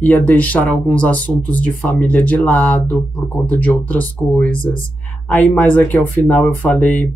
ia deixar alguns assuntos de família de lado por conta de outras coisas. Aí mais aqui ao final eu falei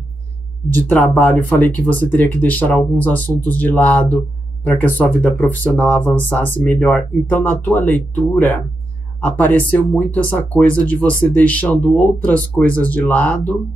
de trabalho, falei que você teria que deixar alguns assuntos de lado para que a sua vida profissional avançasse melhor. Então na tua leitura apareceu muito essa coisa de você deixando outras coisas de lado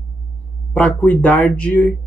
para cuidar de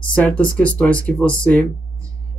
certas questões que você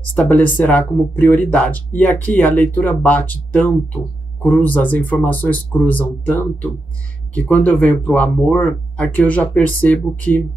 estabelecerá como prioridade. E aqui a leitura bate tanto, cruza, as informações cruzam tanto, que quando eu venho para o amor, aqui eu já percebo que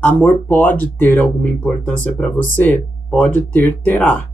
amor pode ter alguma importância para você? Pode ter, terá.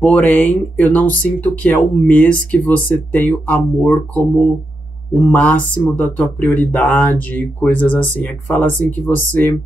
Porém, eu não sinto que é o mês que você tem o amor como o máximo da tua prioridade e coisas assim. É que fala assim que você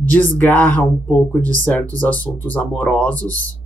desgarra um pouco de certos assuntos amorosos,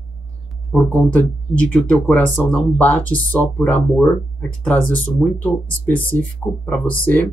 por conta de que o teu coração não bate só por amor, é que traz isso muito específico para você.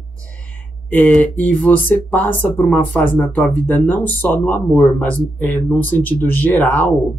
É, e você passa por uma fase na tua vida não só no amor, mas é, num sentido geral,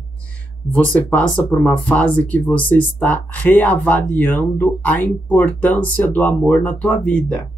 você passa por uma fase que você está reavaliando a importância do amor na tua vida,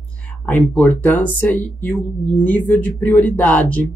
a importância e, e o nível de prioridade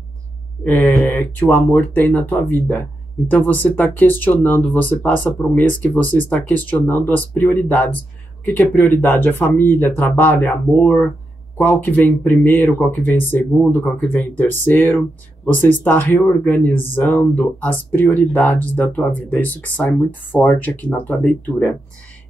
é, que o amor tem na tua vida. Então você está questionando, você passa por um mês que você está questionando as prioridades. O que, que é prioridade? É família, trabalho, é amor? Qual que vem primeiro, qual que vem segundo, qual que vem terceiro? Você está reorganizando as prioridades da tua vida. É isso que sai muito forte aqui na tua leitura.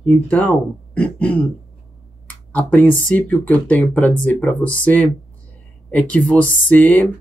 Então, a princípio que eu tenho para dizer para você é que você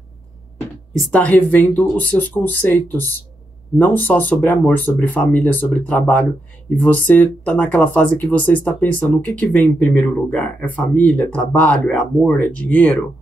está revendo os seus conceitos, não só sobre amor, sobre família, sobre trabalho, e você está naquela fase que você está pensando: o que, que vem em primeiro lugar? É família, é trabalho, é amor, é dinheiro?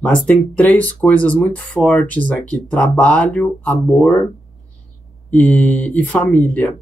Mas tem três coisas muito fortes aqui: trabalho, amor e, e família,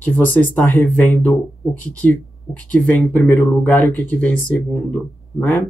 que você está revendo o que, que, o que, que vem em primeiro lugar e o que, que vem em segundo, né?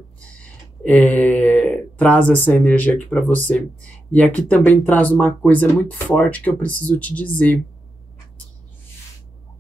É, traz essa energia aqui para você. E aqui também traz uma coisa muito forte que eu preciso te dizer.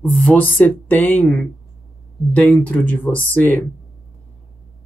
Você tem dentro de você.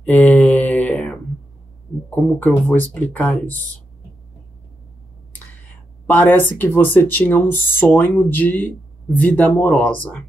É... Como que eu vou explicar isso? parece que você tinha um sonho de vida amorosa,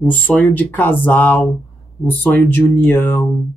um sonho de casal, um sonho de união,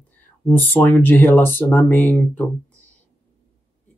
um sonho de relacionamento.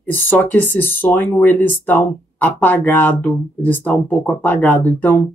Só que esse sonho ele está um, apagado, ele está um pouco apagado. Então,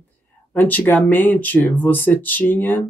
antigamente você tinha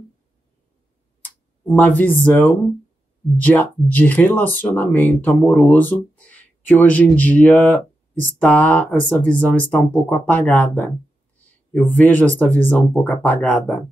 uma visão de, de relacionamento amoroso que hoje em dia está essa visão está um pouco apagada. Eu vejo esta visão um pouco apagada.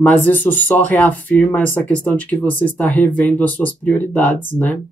Mas isso só reafirma essa questão de que você está revendo as suas prioridades, né?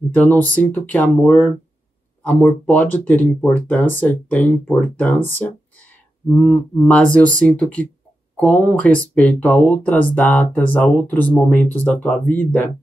Então não sinto que amor amor pode ter importância e tem importância, mas eu sinto que com respeito a outras datas, a outros momentos da tua vida,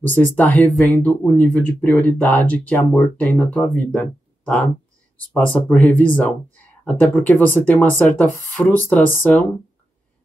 você está revendo o nível de prioridade que amor tem na tua vida tá? Isso passa por revisão. Até porque você tem uma certa frustração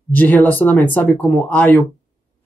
de relacionamento. Sabe como, ah, eu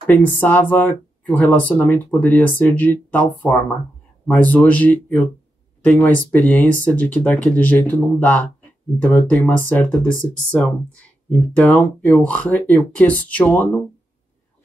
pensava que o relacionamento poderia ser de tal forma, mas hoje eu tenho a experiência de que daquele jeito não dá. Então eu tenho uma certa decepção. Então eu, eu questiono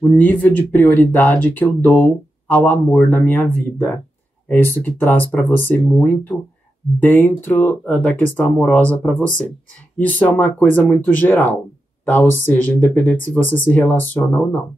o nível de prioridade que eu dou ao amor na minha vida. É isso que traz para você muito dentro uh, da questão amorosa para você. Isso é uma coisa muito geral, tá? Ou seja, independente se você se relaciona ou não.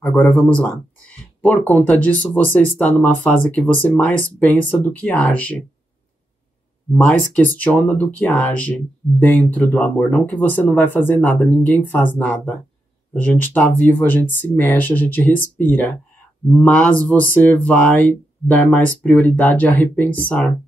Agora vamos lá. Por conta disso, você está numa fase que você mais pensa do que age. Mais questiona do que age dentro do amor. Não que você não vai fazer nada, ninguém faz nada. A gente está vivo, a gente se mexe, a gente respira. Mas você vai dar mais prioridade a repensar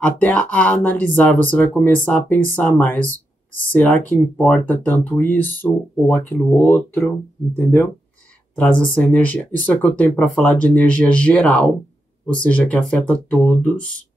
até a, a analisar, você vai começar a pensar mais. Será que importa tanto isso ou aquilo outro? Entendeu? Traz essa energia. Isso é que eu tenho para falar de energia geral, ou seja, que afeta todos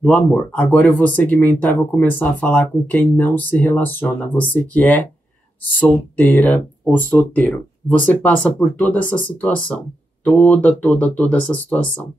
do amor. Agora eu vou segmentar e vou começar a falar com quem não se relaciona, você que é solteira ou solteiro. Você passa por toda essa situação, toda, toda, toda essa situação.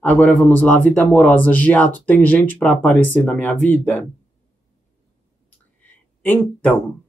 Agora vamos lá, vida amorosa. Giato, tem gente para aparecer na minha vida? Então,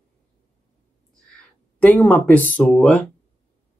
tem uma pessoa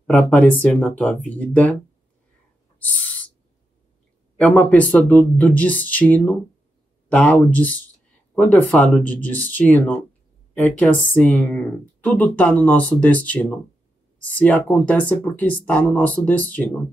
para aparecer na tua vida. É uma pessoa do, do destino, tá? O. Quando eu falo de destino, é que assim, tudo está no nosso destino. Se acontece é porque está no nosso destino,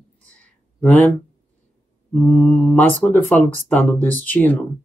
né? Mas quando eu falo que está no destino,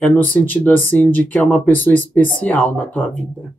é no sentido assim de que é uma pessoa especial na tua vida.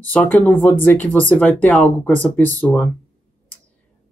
Só que eu não vou dizer que você vai ter algo com essa pessoa.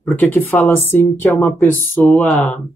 Porque aqui fala assim que é uma pessoa.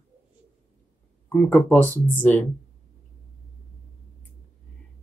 Como que eu posso dizer?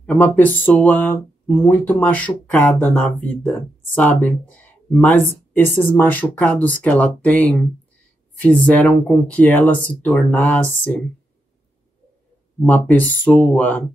É uma pessoa muito machucada na vida, sabe? Mas esses machucados que ela tem fizeram com que ela se tornasse uma pessoa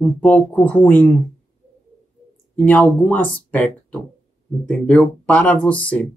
um pouco ruim em algum aspecto, entendeu? Para você.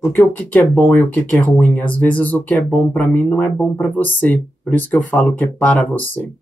Porque o que, é bom e o que, que é ruim? Às vezes o que é bom para mim não é bom para você. Por isso que eu falo que é para você.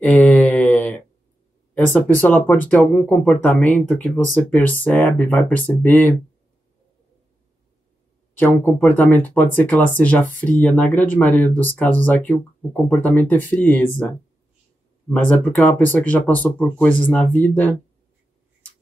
É... Essa pessoa ela pode ter algum comportamento que você percebe, vai perceber, que é um comportamento, pode ser que ela seja fria, na grande maioria dos casos aqui o, o comportamento é frieza, mas é porque é uma pessoa que já passou por coisas na vida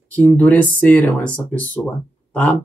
que endureceram essa pessoa, tá?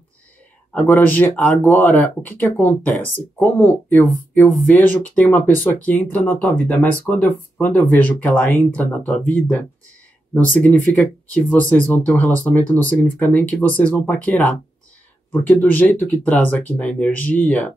Agora, agora o que, que acontece? Como eu, eu vejo que tem uma pessoa que entra na tua vida, mas quando eu, quando eu vejo que ela entra na tua vida, não significa que vocês vão ter um relacionamento, não significa nem que vocês vão paquerar. Porque do jeito que traz aqui na energia,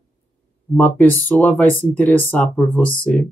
uma pessoa vai se interessar por você,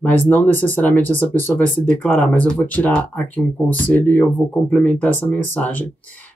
mas não necessariamente essa pessoa vai se declarar. Mas eu vou tirar aqui um conselho e eu vou complementar essa mensagem.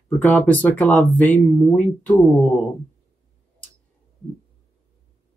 Porque é uma pessoa que ela vem muito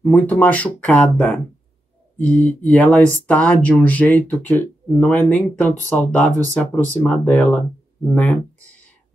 muito machucada e, e ela está de um jeito que não é nem tanto saudável se aproximar dela, né?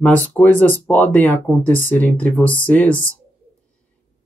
Mas coisas podem acontecer entre vocês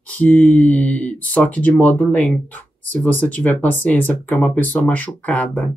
que só que de modo lento, se você tiver paciência, porque é uma pessoa machucada,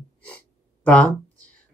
tá?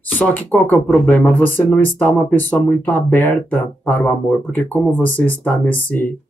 Só que qual que é o problema? Você não está uma pessoa muito aberta para o amor, porque como você está nesse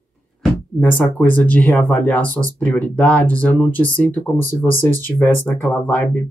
nessa coisa de reavaliar suas prioridades, eu não te sinto como se você estivesse naquela vibe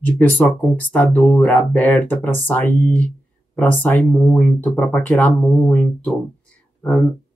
de pessoa conquistadora, aberta para sair, para sair muito, para paquerar muito.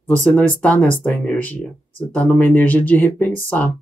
Você não está nesta energia. Você está numa energia de repensar.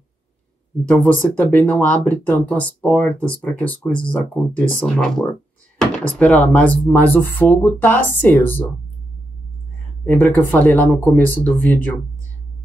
Então você também não abre tanto as portas para que as coisas aconteçam no amor. Mas espera lá, mas, mas o fogo está aceso. Lembra que eu falei lá no começo do vídeo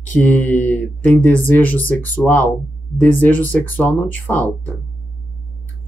que tem desejo sexual? Desejo sexual não te falta.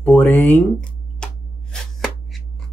Porém,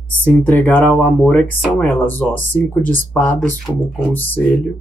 se entregar ao amor é que são elas, ó, cinco de espadas como conselho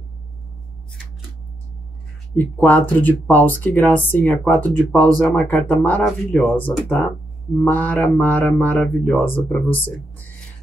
e quatro de paus, que gracinha, quatro de paus é uma carta maravilhosa, tá? Mara, mara, maravilhosa para você.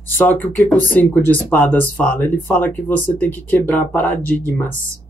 Só que o que, que o cinco de espadas fala? Ele fala que você tem que quebrar paradigmas.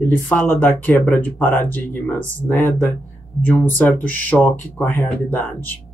Ele fala da quebra de paradigmas, né? Da, de um certo choque com a realidade.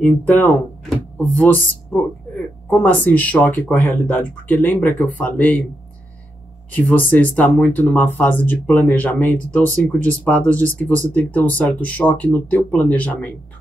Então, você, como assim choque com a realidade? Porque lembra que eu falei que você está muito numa fase de planejamento? Então, o cinco de espadas diz que você tem que ter um certo choque no teu planejamento.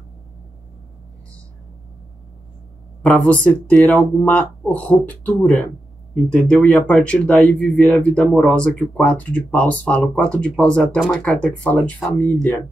Para você ter alguma ruptura, entendeu? E a partir daí viver a vida amorosa que o quatro de paus fala. O quatro de paus é até uma carta que fala de família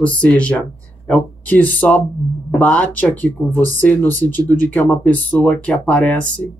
ou seja, é o que só bate aqui com você no sentido de que é uma pessoa que aparece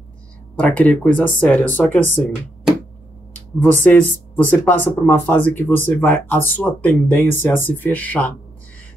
para querer coisa séria. Só que assim, vocês, você passa por uma fase que você vai, a sua tendência é a se fechar,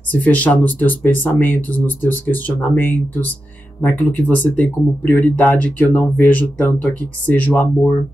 se fechar nos teus pensamentos, nos teus questionamentos, naquilo que você tem como prioridade que eu não vejo tanto aqui que seja o amor.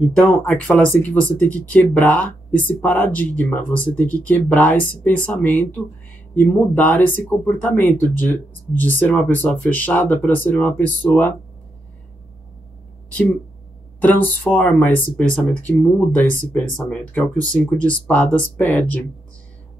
Então, aqui fala assim que você tem que quebrar esse paradigma, você tem que quebrar esse pensamento e mudar esse comportamento de, de ser uma pessoa fechada para ser uma pessoa que transforma esse pensamento, que muda esse pensamento, que é o que o cinco de espadas pede.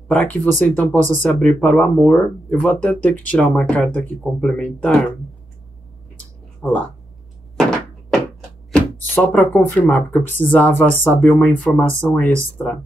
Para que você então possa se abrir para o amor, eu vou até ter que tirar uma carta aqui complementar. Olha lá só para confirmar, porque eu precisava saber uma informação extra.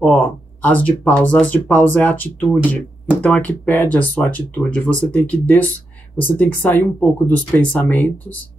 Ó, as de paus, as de paus é atitude. Então aqui pede a sua atitude. Você tem que des... você tem que sair um pouco dos pensamentos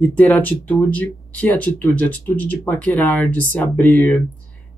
e ter atitude. Que atitude? Atitude de paquerar, de se abrir,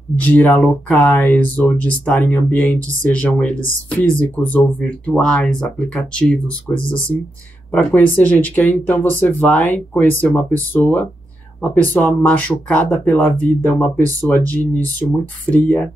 de ir a locais ou de estar em ambientes, sejam eles físicos ou virtuais, aplicativos, coisas assim, para conhecer gente. Que aí então você vai conhecer uma pessoa uma pessoa machucada pela vida, uma pessoa de início muito fria,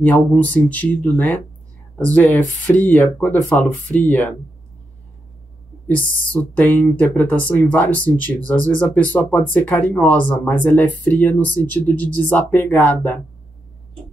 em algum sentido, né? Às vezes é fria, quando eu falo fria, isso tem interpretação em vários sentidos. Às vezes a pessoa pode ser carinhosa, mas ela é fria no sentido de desapegada.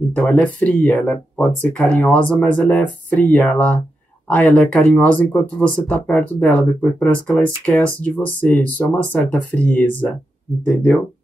Então ela é fria, ela pode ser carinhosa, mas ela é fria, ela ah, ela é carinhosa enquanto você está perto dela, depois parece que ela esquece de você. Isso é uma certa frieza entendeu?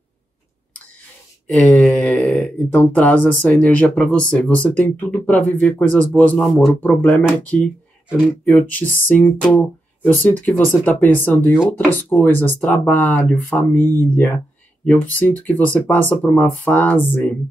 É, então traz essa energia para você. Você tem tudo para viver coisas boas no amor. O problema é que eu, eu te sinto, eu sinto que você está pensando em outras coisas, trabalho, família. E eu sinto que você passa por uma fase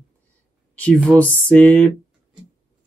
que você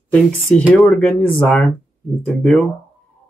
tem que se reorganizar, entendeu?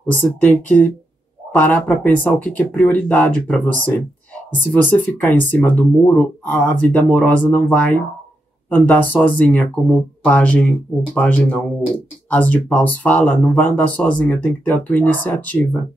Você tem que parar para pensar o que, que é prioridade para você. E se você ficar em cima do muro, a vida amorosa não vai andar sozinha, como o pajem, o não, o As de Paus fala, não vai andar sozinha, tem que ter a tua iniciativa.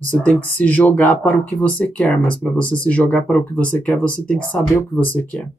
Você tem que se jogar para o que você quer, mas para você se jogar para o que você quer, você tem que saber o que você quer.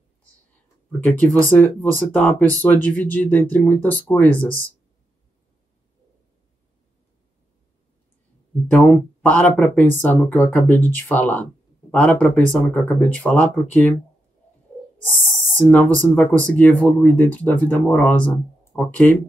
Porque aqui você você tá uma pessoa dividida entre muitas coisas. Então, para para pensar no que eu acabei de te falar. Para para pensar no que eu acabei de falar, porque senão você não vai conseguir evoluir dentro da vida amorosa, ok?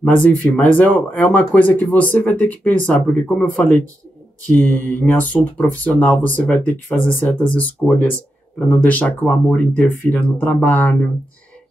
Mas enfim, mas é, é uma coisa que você vai ter que pensar, porque como eu falei que, que em assunto profissional você vai ter que fazer certas escolhas para não deixar que o amor interfira no trabalho.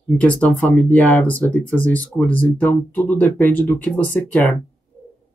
Em questão familiar, você vai ter que fazer escolhas. Então, tudo depende do que você quer.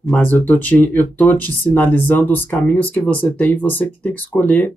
Mas eu tô te, eu tô te sinalizando os caminhos que você tem e você que tem que escolher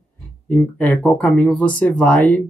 em, é, qual caminho você vai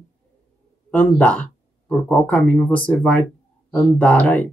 andar. Por qual caminho você vai andar aí.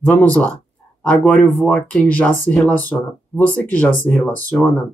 Vamos lá. Agora eu vou a quem já se relaciona. Você que já se relaciona,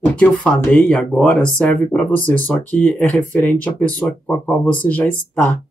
o que eu falei agora serve para você, só que é referente à pessoa com a qual você já está.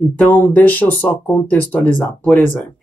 Então, deixa eu só contextualizar. Por exemplo,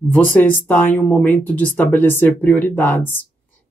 você está em um momento de estabelecer prioridades.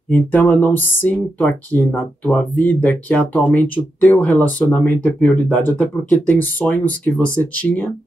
Então, eu não sinto aqui na tua vida que atualmente o teu relacionamento é prioridade, até porque tem sonhos que você tinha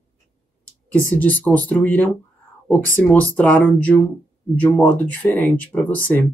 que se desconstruíram ou que se mostraram de um, de um modo diferente para você.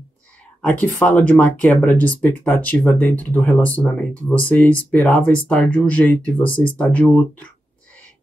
Aqui fala de uma quebra de expectativa dentro do relacionamento. Você esperava estar de um jeito e você está de outro.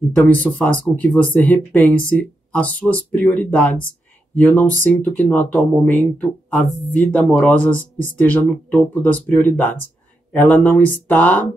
Então isso faz com que você repense as suas prioridades. E eu não sinto que no atual momento a vida amorosa esteja no topo das prioridades. Ela não está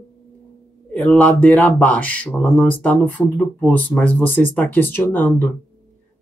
ladeira abaixo, ela não está no fundo do poço, mas você está questionando.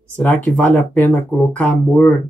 Será que vale a pena colocar amor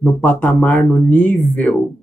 no patamar, no nível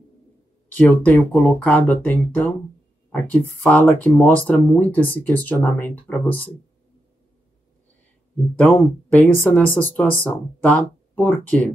que eu tenho colocado até então? Aqui fala que mostra muito esse questionamento para você. Então, pensa nessa situação, tá? Porque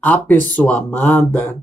a pessoa amada,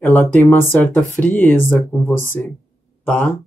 ela tem uma certa frieza com você, tá?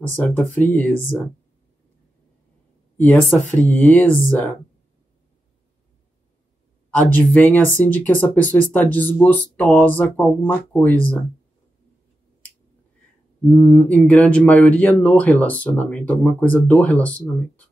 Uma certa frieza. E essa frieza advém assim de que essa pessoa está desgostosa com alguma coisa. Hum, em grande maioria no relacionamento, alguma coisa do relacionamento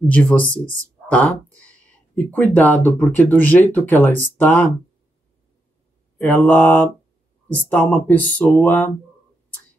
de vocês, tá? E cuidado, porque do jeito que ela está, ela está uma pessoa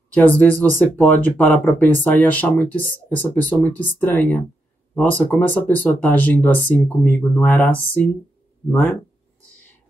que às vezes você pode parar para pensar e achar muito essa pessoa muito estranha. Nossa, como essa pessoa está agindo assim comigo? Não era assim, não é?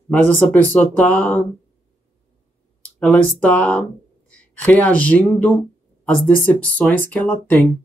Mas essa pessoa está ela está reagindo às decepções que ela tem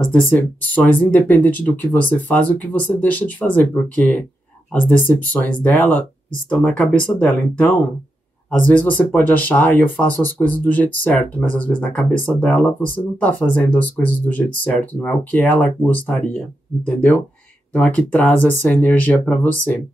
as decepções, independente do que você faz e o que você deixa de fazer, porque as decepções dela estão na cabeça dela. Então, às vezes você pode achar, ah, eu faço as coisas do jeito certo, mas às vezes na cabeça dela você não está fazendo as coisas do jeito certo, não é o que ela gostaria, entendeu? Então aqui traz essa energia para você.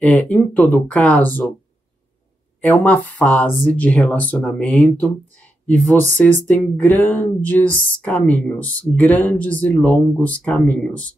É, em todo caso, é uma fase de relacionamento e vocês têm grandes caminhos, grandes e longos caminhos.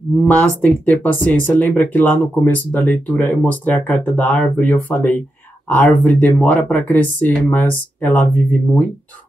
Mas tem que ter paciência. Lembra que lá no começo da leitura eu mostrei a carta da árvore e eu falei: a árvore demora para crescer, mas ela vive muito.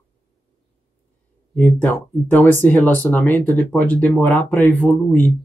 Então, então esse relacionamento ele pode demorar para evoluir,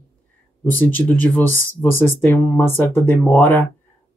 no sentido de vo vocês terem uma certa demora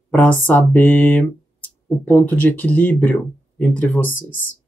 para saber o ponto de equilíbrio entre vocês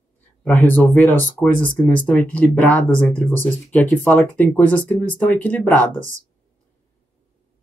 para resolver as coisas que não estão equilibradas entre vocês, porque aqui fala que tem coisas que não estão equilibradas.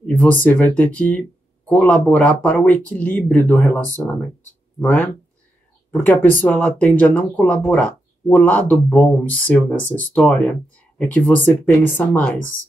E você vai ter que colaborar para o equilíbrio do relacionamento, não é? Porque a pessoa ela tende a não colaborar. O lado bom seu nessa história é que você pensa mais.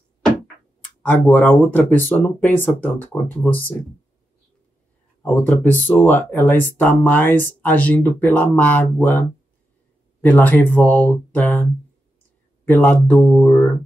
Agora a outra pessoa não pensa tanto quanto você. A outra pessoa, ela está mais agindo pela mágoa, pela revolta, pela dor,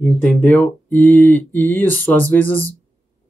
entendeu? E, e isso, às vezes,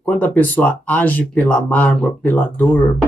quando a pessoa age pela mágoa, pela dor,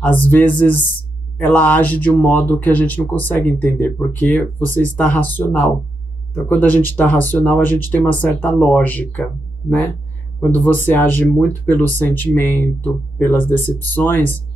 às vezes ela age de um modo que a gente não consegue entender, porque você está racional. Então, quando a gente está racional, a gente tem uma certa lógica, né? Quando você age muito pelo sentimento, pelas decepções,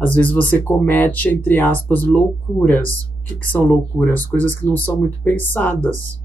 às vezes você comete, entre aspas, loucuras. O que, que são loucuras? Coisas que não são muito pensadas,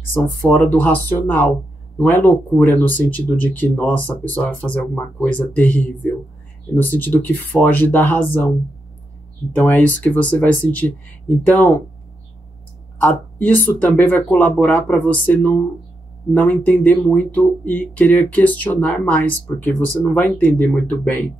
que são fora do racional. Não é loucura no sentido de que, nossa, a pessoa vai fazer alguma coisa terrível. É no sentido que foge da razão. Então é isso que você vai sentir. Então, a, isso também vai colaborar para você não, não entender muito e querer questionar mais, porque você não vai entender muito bem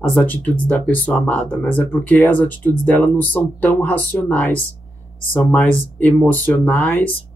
as atitudes da pessoa amada, mas é porque as atitudes dela não são tão racionais, são mais emocionais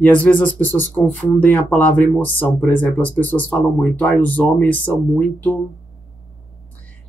E às vezes as pessoas confundem a palavra emoção. Por exemplo, as pessoas falam muito, ah, os homens são muito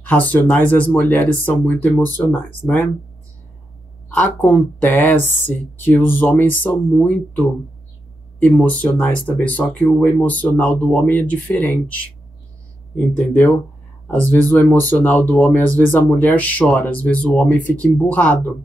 racionais, as mulheres são muito emocionais, né? Acontece que os homens são muito emocionais também, só que o emocional do homem é diferente, entendeu? Às vezes o emocional do homem, às vezes a mulher chora, às vezes o homem fica emburrado.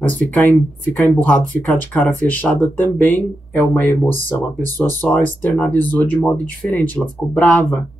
Mas ficar, em, ficar emburrado, ficar de cara fechada também é uma emoção. A pessoa só externalizou de modo diferente, ela ficou brava.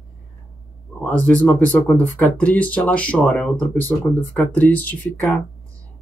Às vezes uma pessoa quando fica triste, ela chora. Outra pessoa quando fica triste, fica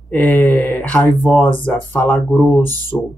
é, raivosa, fala grosso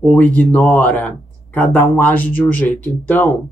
ou ignora. Cada um age de um jeito. Então,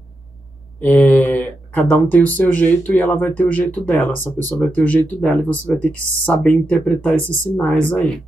é, cada um tem o seu jeito e ela vai ter o jeito dela. Essa pessoa vai ter o jeito dela e você vai ter que saber interpretar esses sinais aí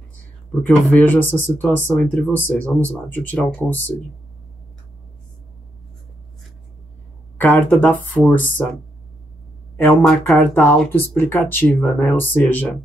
porque eu vejo essa situação entre vocês. Vamos lá, deixa eu tirar o conselho. Carta da Força. É uma carta autoexplicativa, né? Ou seja,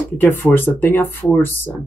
o que é força? Tenha força.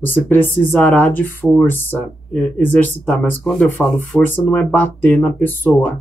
Você precisará de força, exercitar. Mas quando eu falo força, não é bater na pessoa.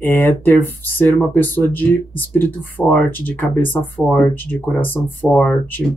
É ter ser uma pessoa de espírito forte, de cabeça forte, de coração forte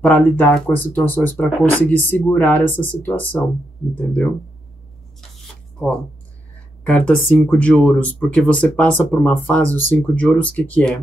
para lidar com as situações, para conseguir segurar essa situação, entendeu? Ó, carta 5 de ouros, porque você passa por uma fase, o 5 de ouros, o que, que é?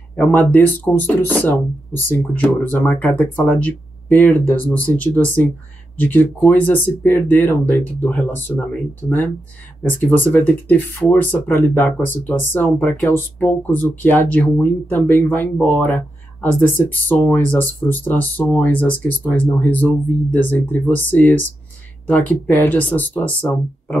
É uma desconstrução, o 5 de ouros. É uma carta que fala de perdas, no sentido assim, de que coisas se perderam dentro do relacionamento, né? Mas que você vai ter que ter força para lidar com a situação, para que aos poucos o que há de ruim também vá embora as decepções, as frustrações, as questões não resolvidas entre vocês. Então aqui pede essa situação para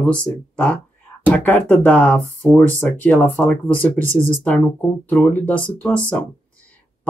você, tá? A carta da força aqui, ela fala que você precisa estar no controle da situação.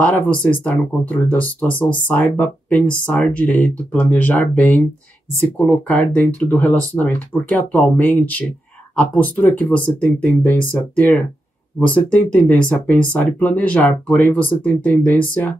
Para você estar no controle da situação, saiba pensar direito, planejar bem e se colocar dentro do relacionamento, porque atualmente a postura que você tem tendência a ter você tem tendência a pensar e planejar, porém você tem tendência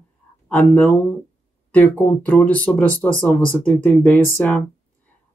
a não ter controle sobre a situação, você tem tendência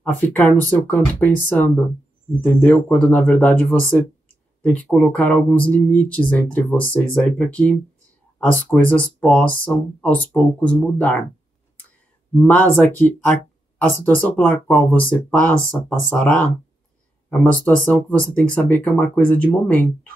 a ficar no seu canto pensando, entendeu? Quando na verdade você tem que colocar alguns limites entre vocês aí para que as coisas possam aos poucos mudar. Mas aqui a, a situação pela qual você passa, passará, é uma situação que você tem que saber que é uma coisa de momento.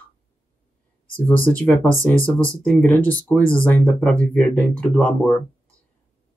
Se você tiver paciência, você tem grandes coisas ainda para viver dentro do amor.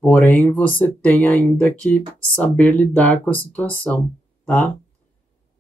Porém, você tem ainda que saber lidar com a situação, tá?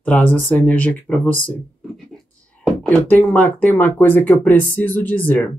Traz essa energia aqui para você. Eu tenho uma, tenho uma coisa que eu preciso dizer.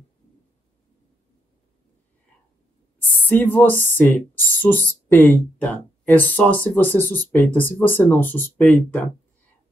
Se você suspeita, é só se você suspeita. Se você não suspeita,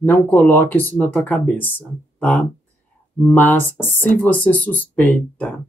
não coloque isso na tua cabeça, tá? Mas se você suspeita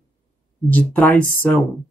de traição,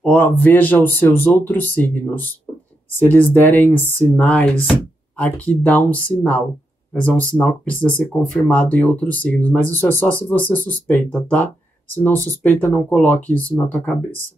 ó, veja os seus outros signos. Se eles derem sinais, aqui dá um sinal. Mas é um sinal que precisa ser confirmado em outros signos. Mas isso é só se você suspeita, tá? Se não suspeita, não coloque isso na tua cabeça.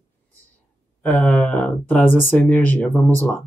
Uh, traz essa energia. Vamos lá.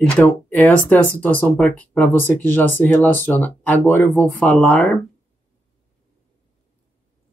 Então, esta é a situação para você que já se relaciona. Agora eu vou falar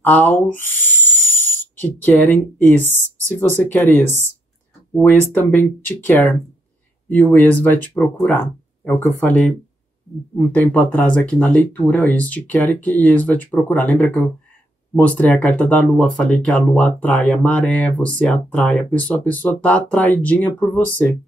aos que querem ex. Se você quer ex, o ex também te quer e o ex vai te procurar. É o que eu falei um tempo atrás aqui na leitura. O ex te quer e o ex vai te procurar. Lembra que eu mostrei a carta da lua, falei que a lua atrai a maré, você atrai a pessoa, a pessoa tá atraidinha por você,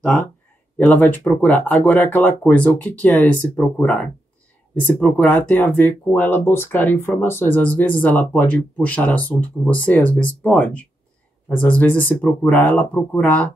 tá? ela vai te procurar. Agora é aquela coisa, o que, que é esse procurar? Esse procurar tem a ver com ela buscar informações. Às vezes ela pode puxar assunto com você, às vezes pode. Mas às vezes se procurar, ela procurar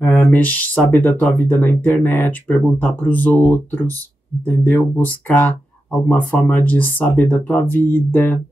uh, saber da tua vida na internet, perguntar para os outros, entendeu? Buscar alguma forma de saber da tua vida,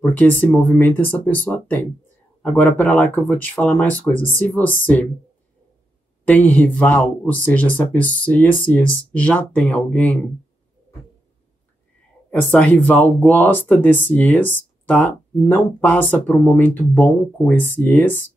porque esse movimento essa pessoa tem. Agora, para lá que eu vou te falar mais coisas. Se você tem rival, ou seja, se a pessoa esse ex já tem alguém, essa rival gosta desse ex, tá? Não passa por um momento bom com esse ex,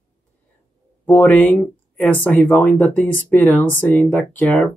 porém essa rival ainda tem esperança e ainda quer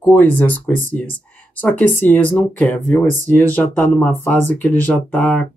coisas com esse ex. Só que esse ex não quer, viu? Esse ex já está numa fase que ele já está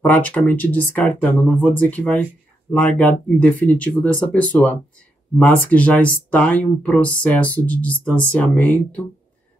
praticamente descartando. Não vou dizer que vai largar em definitivo dessa pessoa, mas que já está em um processo de distanciamento,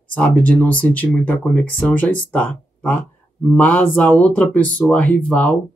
sabe, de não sentir muita conexão, já está, tá? Mas a outra pessoa, a rival,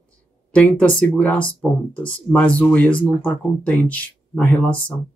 tenta segurar as pontas, mas o ex não está contente na relação.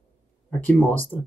Aqui mostra.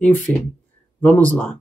Enfim, vamos lá.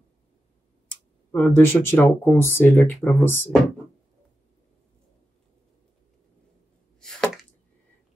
Ah, deixa eu tirar o conselho aqui para você.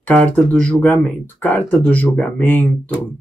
Carta do julgamento. Carta do julgamento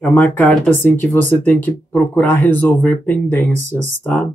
é uma carta assim que você tem que procurar resolver pendências, tá?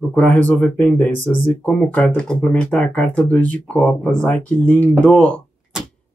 Procurar resolver pendências. E como carta complementar, carta 2 de copas. Ai, que lindo!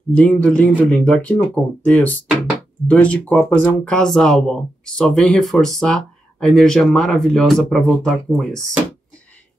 Lindo, lindo, lindo. Aqui no contexto, dois de copas é um casal, ó, que só vem reforçar a energia maravilhosa para voltar com esse.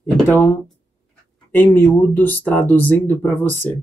Então, em miúdos, traduzindo para você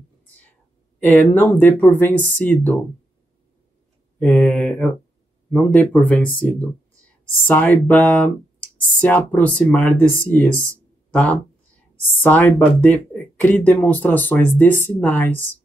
é, não dê por vencido. É, não dê por vencido. Saiba se aproximar desse ex, tá? Saiba, de, crie demonstrações, dê sinais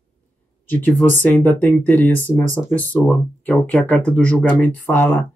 de que você ainda tem interesse nessa pessoa, que é o que a carta do julgamento fala,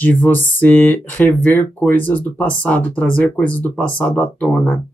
de você rever coisas do passado, trazer coisas do passado à tona.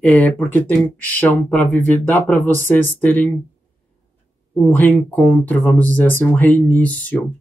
É, porque tem chão para viver, dá para vocês terem um reencontro, vamos dizer assim, um reinício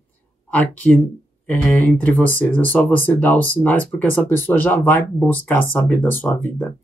aqui é, entre vocês. É só você dar os sinais, porque essa pessoa já vai buscar saber da sua vida.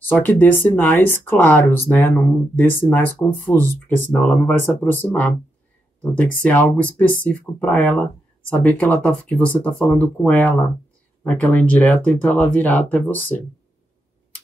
Só que dê sinais claros, né? Não dê sinais confusos, porque senão ela não vai se aproximar. Então tem que ser algo específico para ela saber que ela tá, que você está falando com ela naquela indireta, então ela virá até você.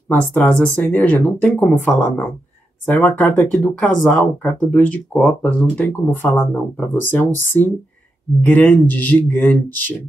Mas traz essa energia. Não tem como falar não. Saiu a carta aqui do casal, carta 2 de copas, não tem como falar não. Para você é um sim grande, gigante.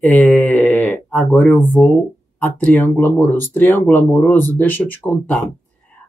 É, agora eu vou a triângulo amoroso. Triângulo amoroso, deixa eu te contar.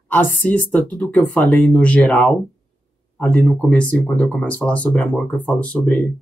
Assista tudo que eu falei no geral, ali no comecinho, quando eu começo a falar sobre amor, que eu falo sobre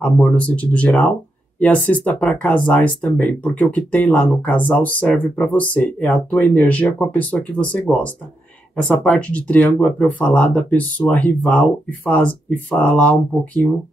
amor no sentido geral, e assista para casais também, porque o que tem lá no casal serve para você. É a tua energia com a pessoa que você gosta. Essa parte de triângulo é para eu falar da pessoa rival e, faz, e falar um pouquinho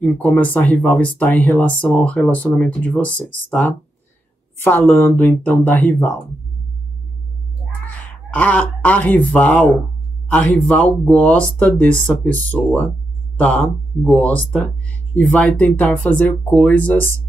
em como essa rival está em relação ao relacionamento de vocês, tá? Falando então da rival. A, a rival, a rival gosta dessa pessoa, tá? Gosta e vai tentar fazer coisas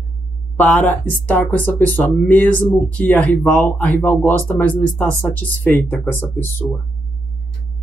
para estar com essa pessoa, mesmo que a rival, a rival gosta, mas não está satisfeita com essa pessoa.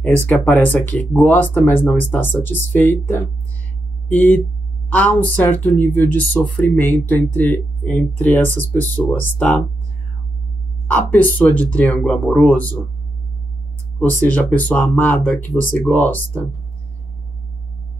É isso que aparece aqui. Gosta, mas não está satisfeita. E há um certo nível de sofrimento entre, entre essas pessoas, tá? A pessoa de triângulo amoroso, ou seja, a pessoa amada que você gosta,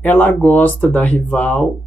ela gosta da rival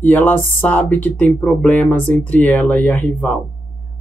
e ela sabe que tem problemas entre ela e a rival,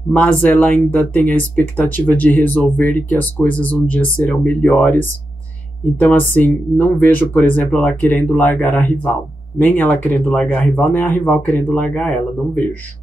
mas ela ainda tem a expectativa de resolver e que as coisas um dia serão melhores. Então, assim, não vejo, por exemplo, ela querendo largar a rival. Nem ela querendo largar a rival, nem a rival querendo largar ela. Não vejo.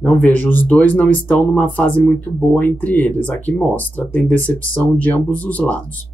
Não vejo. Os dois não estão numa fase muito boa entre eles. Aqui mostra. Tem decepção de ambos os lados.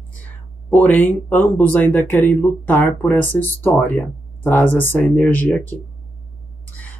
Porém, ambos ainda querem lutar por essa história traz essa energia aqui.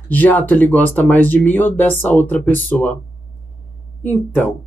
Jato, ele gosta mais de mim ou dessa outra pessoa? Então,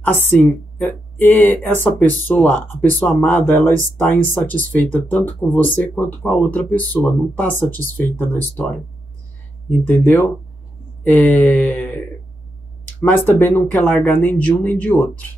assim, é, e essa pessoa, a pessoa amada, ela está insatisfeita tanto com você quanto com a outra pessoa, não está satisfeita na história, entendeu? É, mas também não quer largar nem de um nem de outro,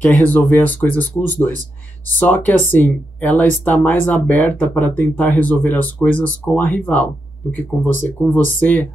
quer resolver as coisas com os dois. Só que assim, ela está mais aberta para tentar resolver as coisas com a rival do que com você. Com você,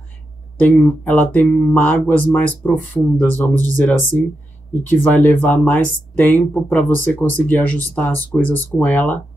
tem, ela tem mágoas mais profundas, vamos dizer assim, e que vai levar mais tempo para você conseguir ajustar as coisas com ela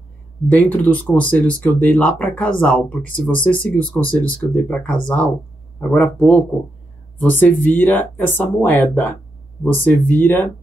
dentro dos conselhos que eu dei lá para casal, porque se você seguir os conselhos que eu dei para casal, agora há pouco, você vira essa moeda, você vira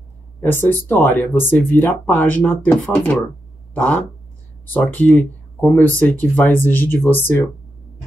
essa história. Você vira a página a teu favor, tá? Só que, como eu sei que vai exigir de você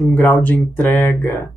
um grau de entrega,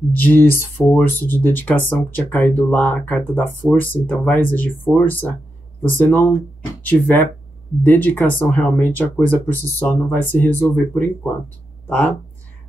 de esforço, de dedicação que tinha caído lá, a carta da força, então vai exigir força. Você não tiver dedicação realmente, a coisa por si só não vai se resolver por enquanto, tá?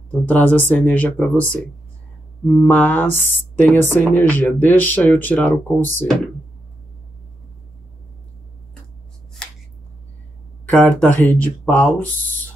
Então traz essa energia para você. Mas tem essa energia. Deixa eu tirar o conselho. Carta Rei de Paus.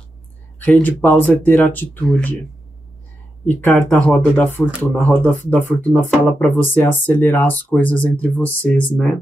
Rei de Paus é ter atitude. E carta Roda da Fortuna. A Roda da Fortuna fala para você acelerar as coisas entre vocês, né?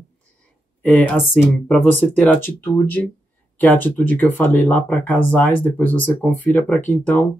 É assim, para você ter atitude, que é a atitude que eu falei lá para casais, depois você confira para que então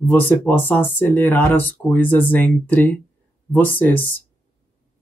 você possa acelerar as coisas entre vocês.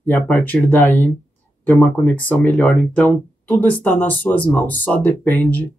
E a partir daí ter uma conexão melhor. Então, tudo está nas suas mãos, só depende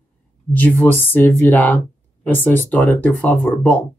de você virar essa história a teu favor. Bom,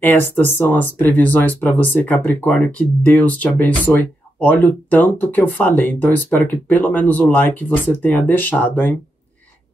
estas são as previsões para você, Capricórnio. Que Deus te abençoe. Olha o tanto que eu falei. Então, eu espero que pelo menos o like você tenha deixado, hein?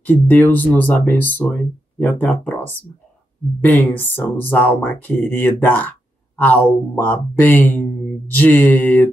Que Deus nos abençoe e até a próxima. Bênçãos, alma querida, alma bendita.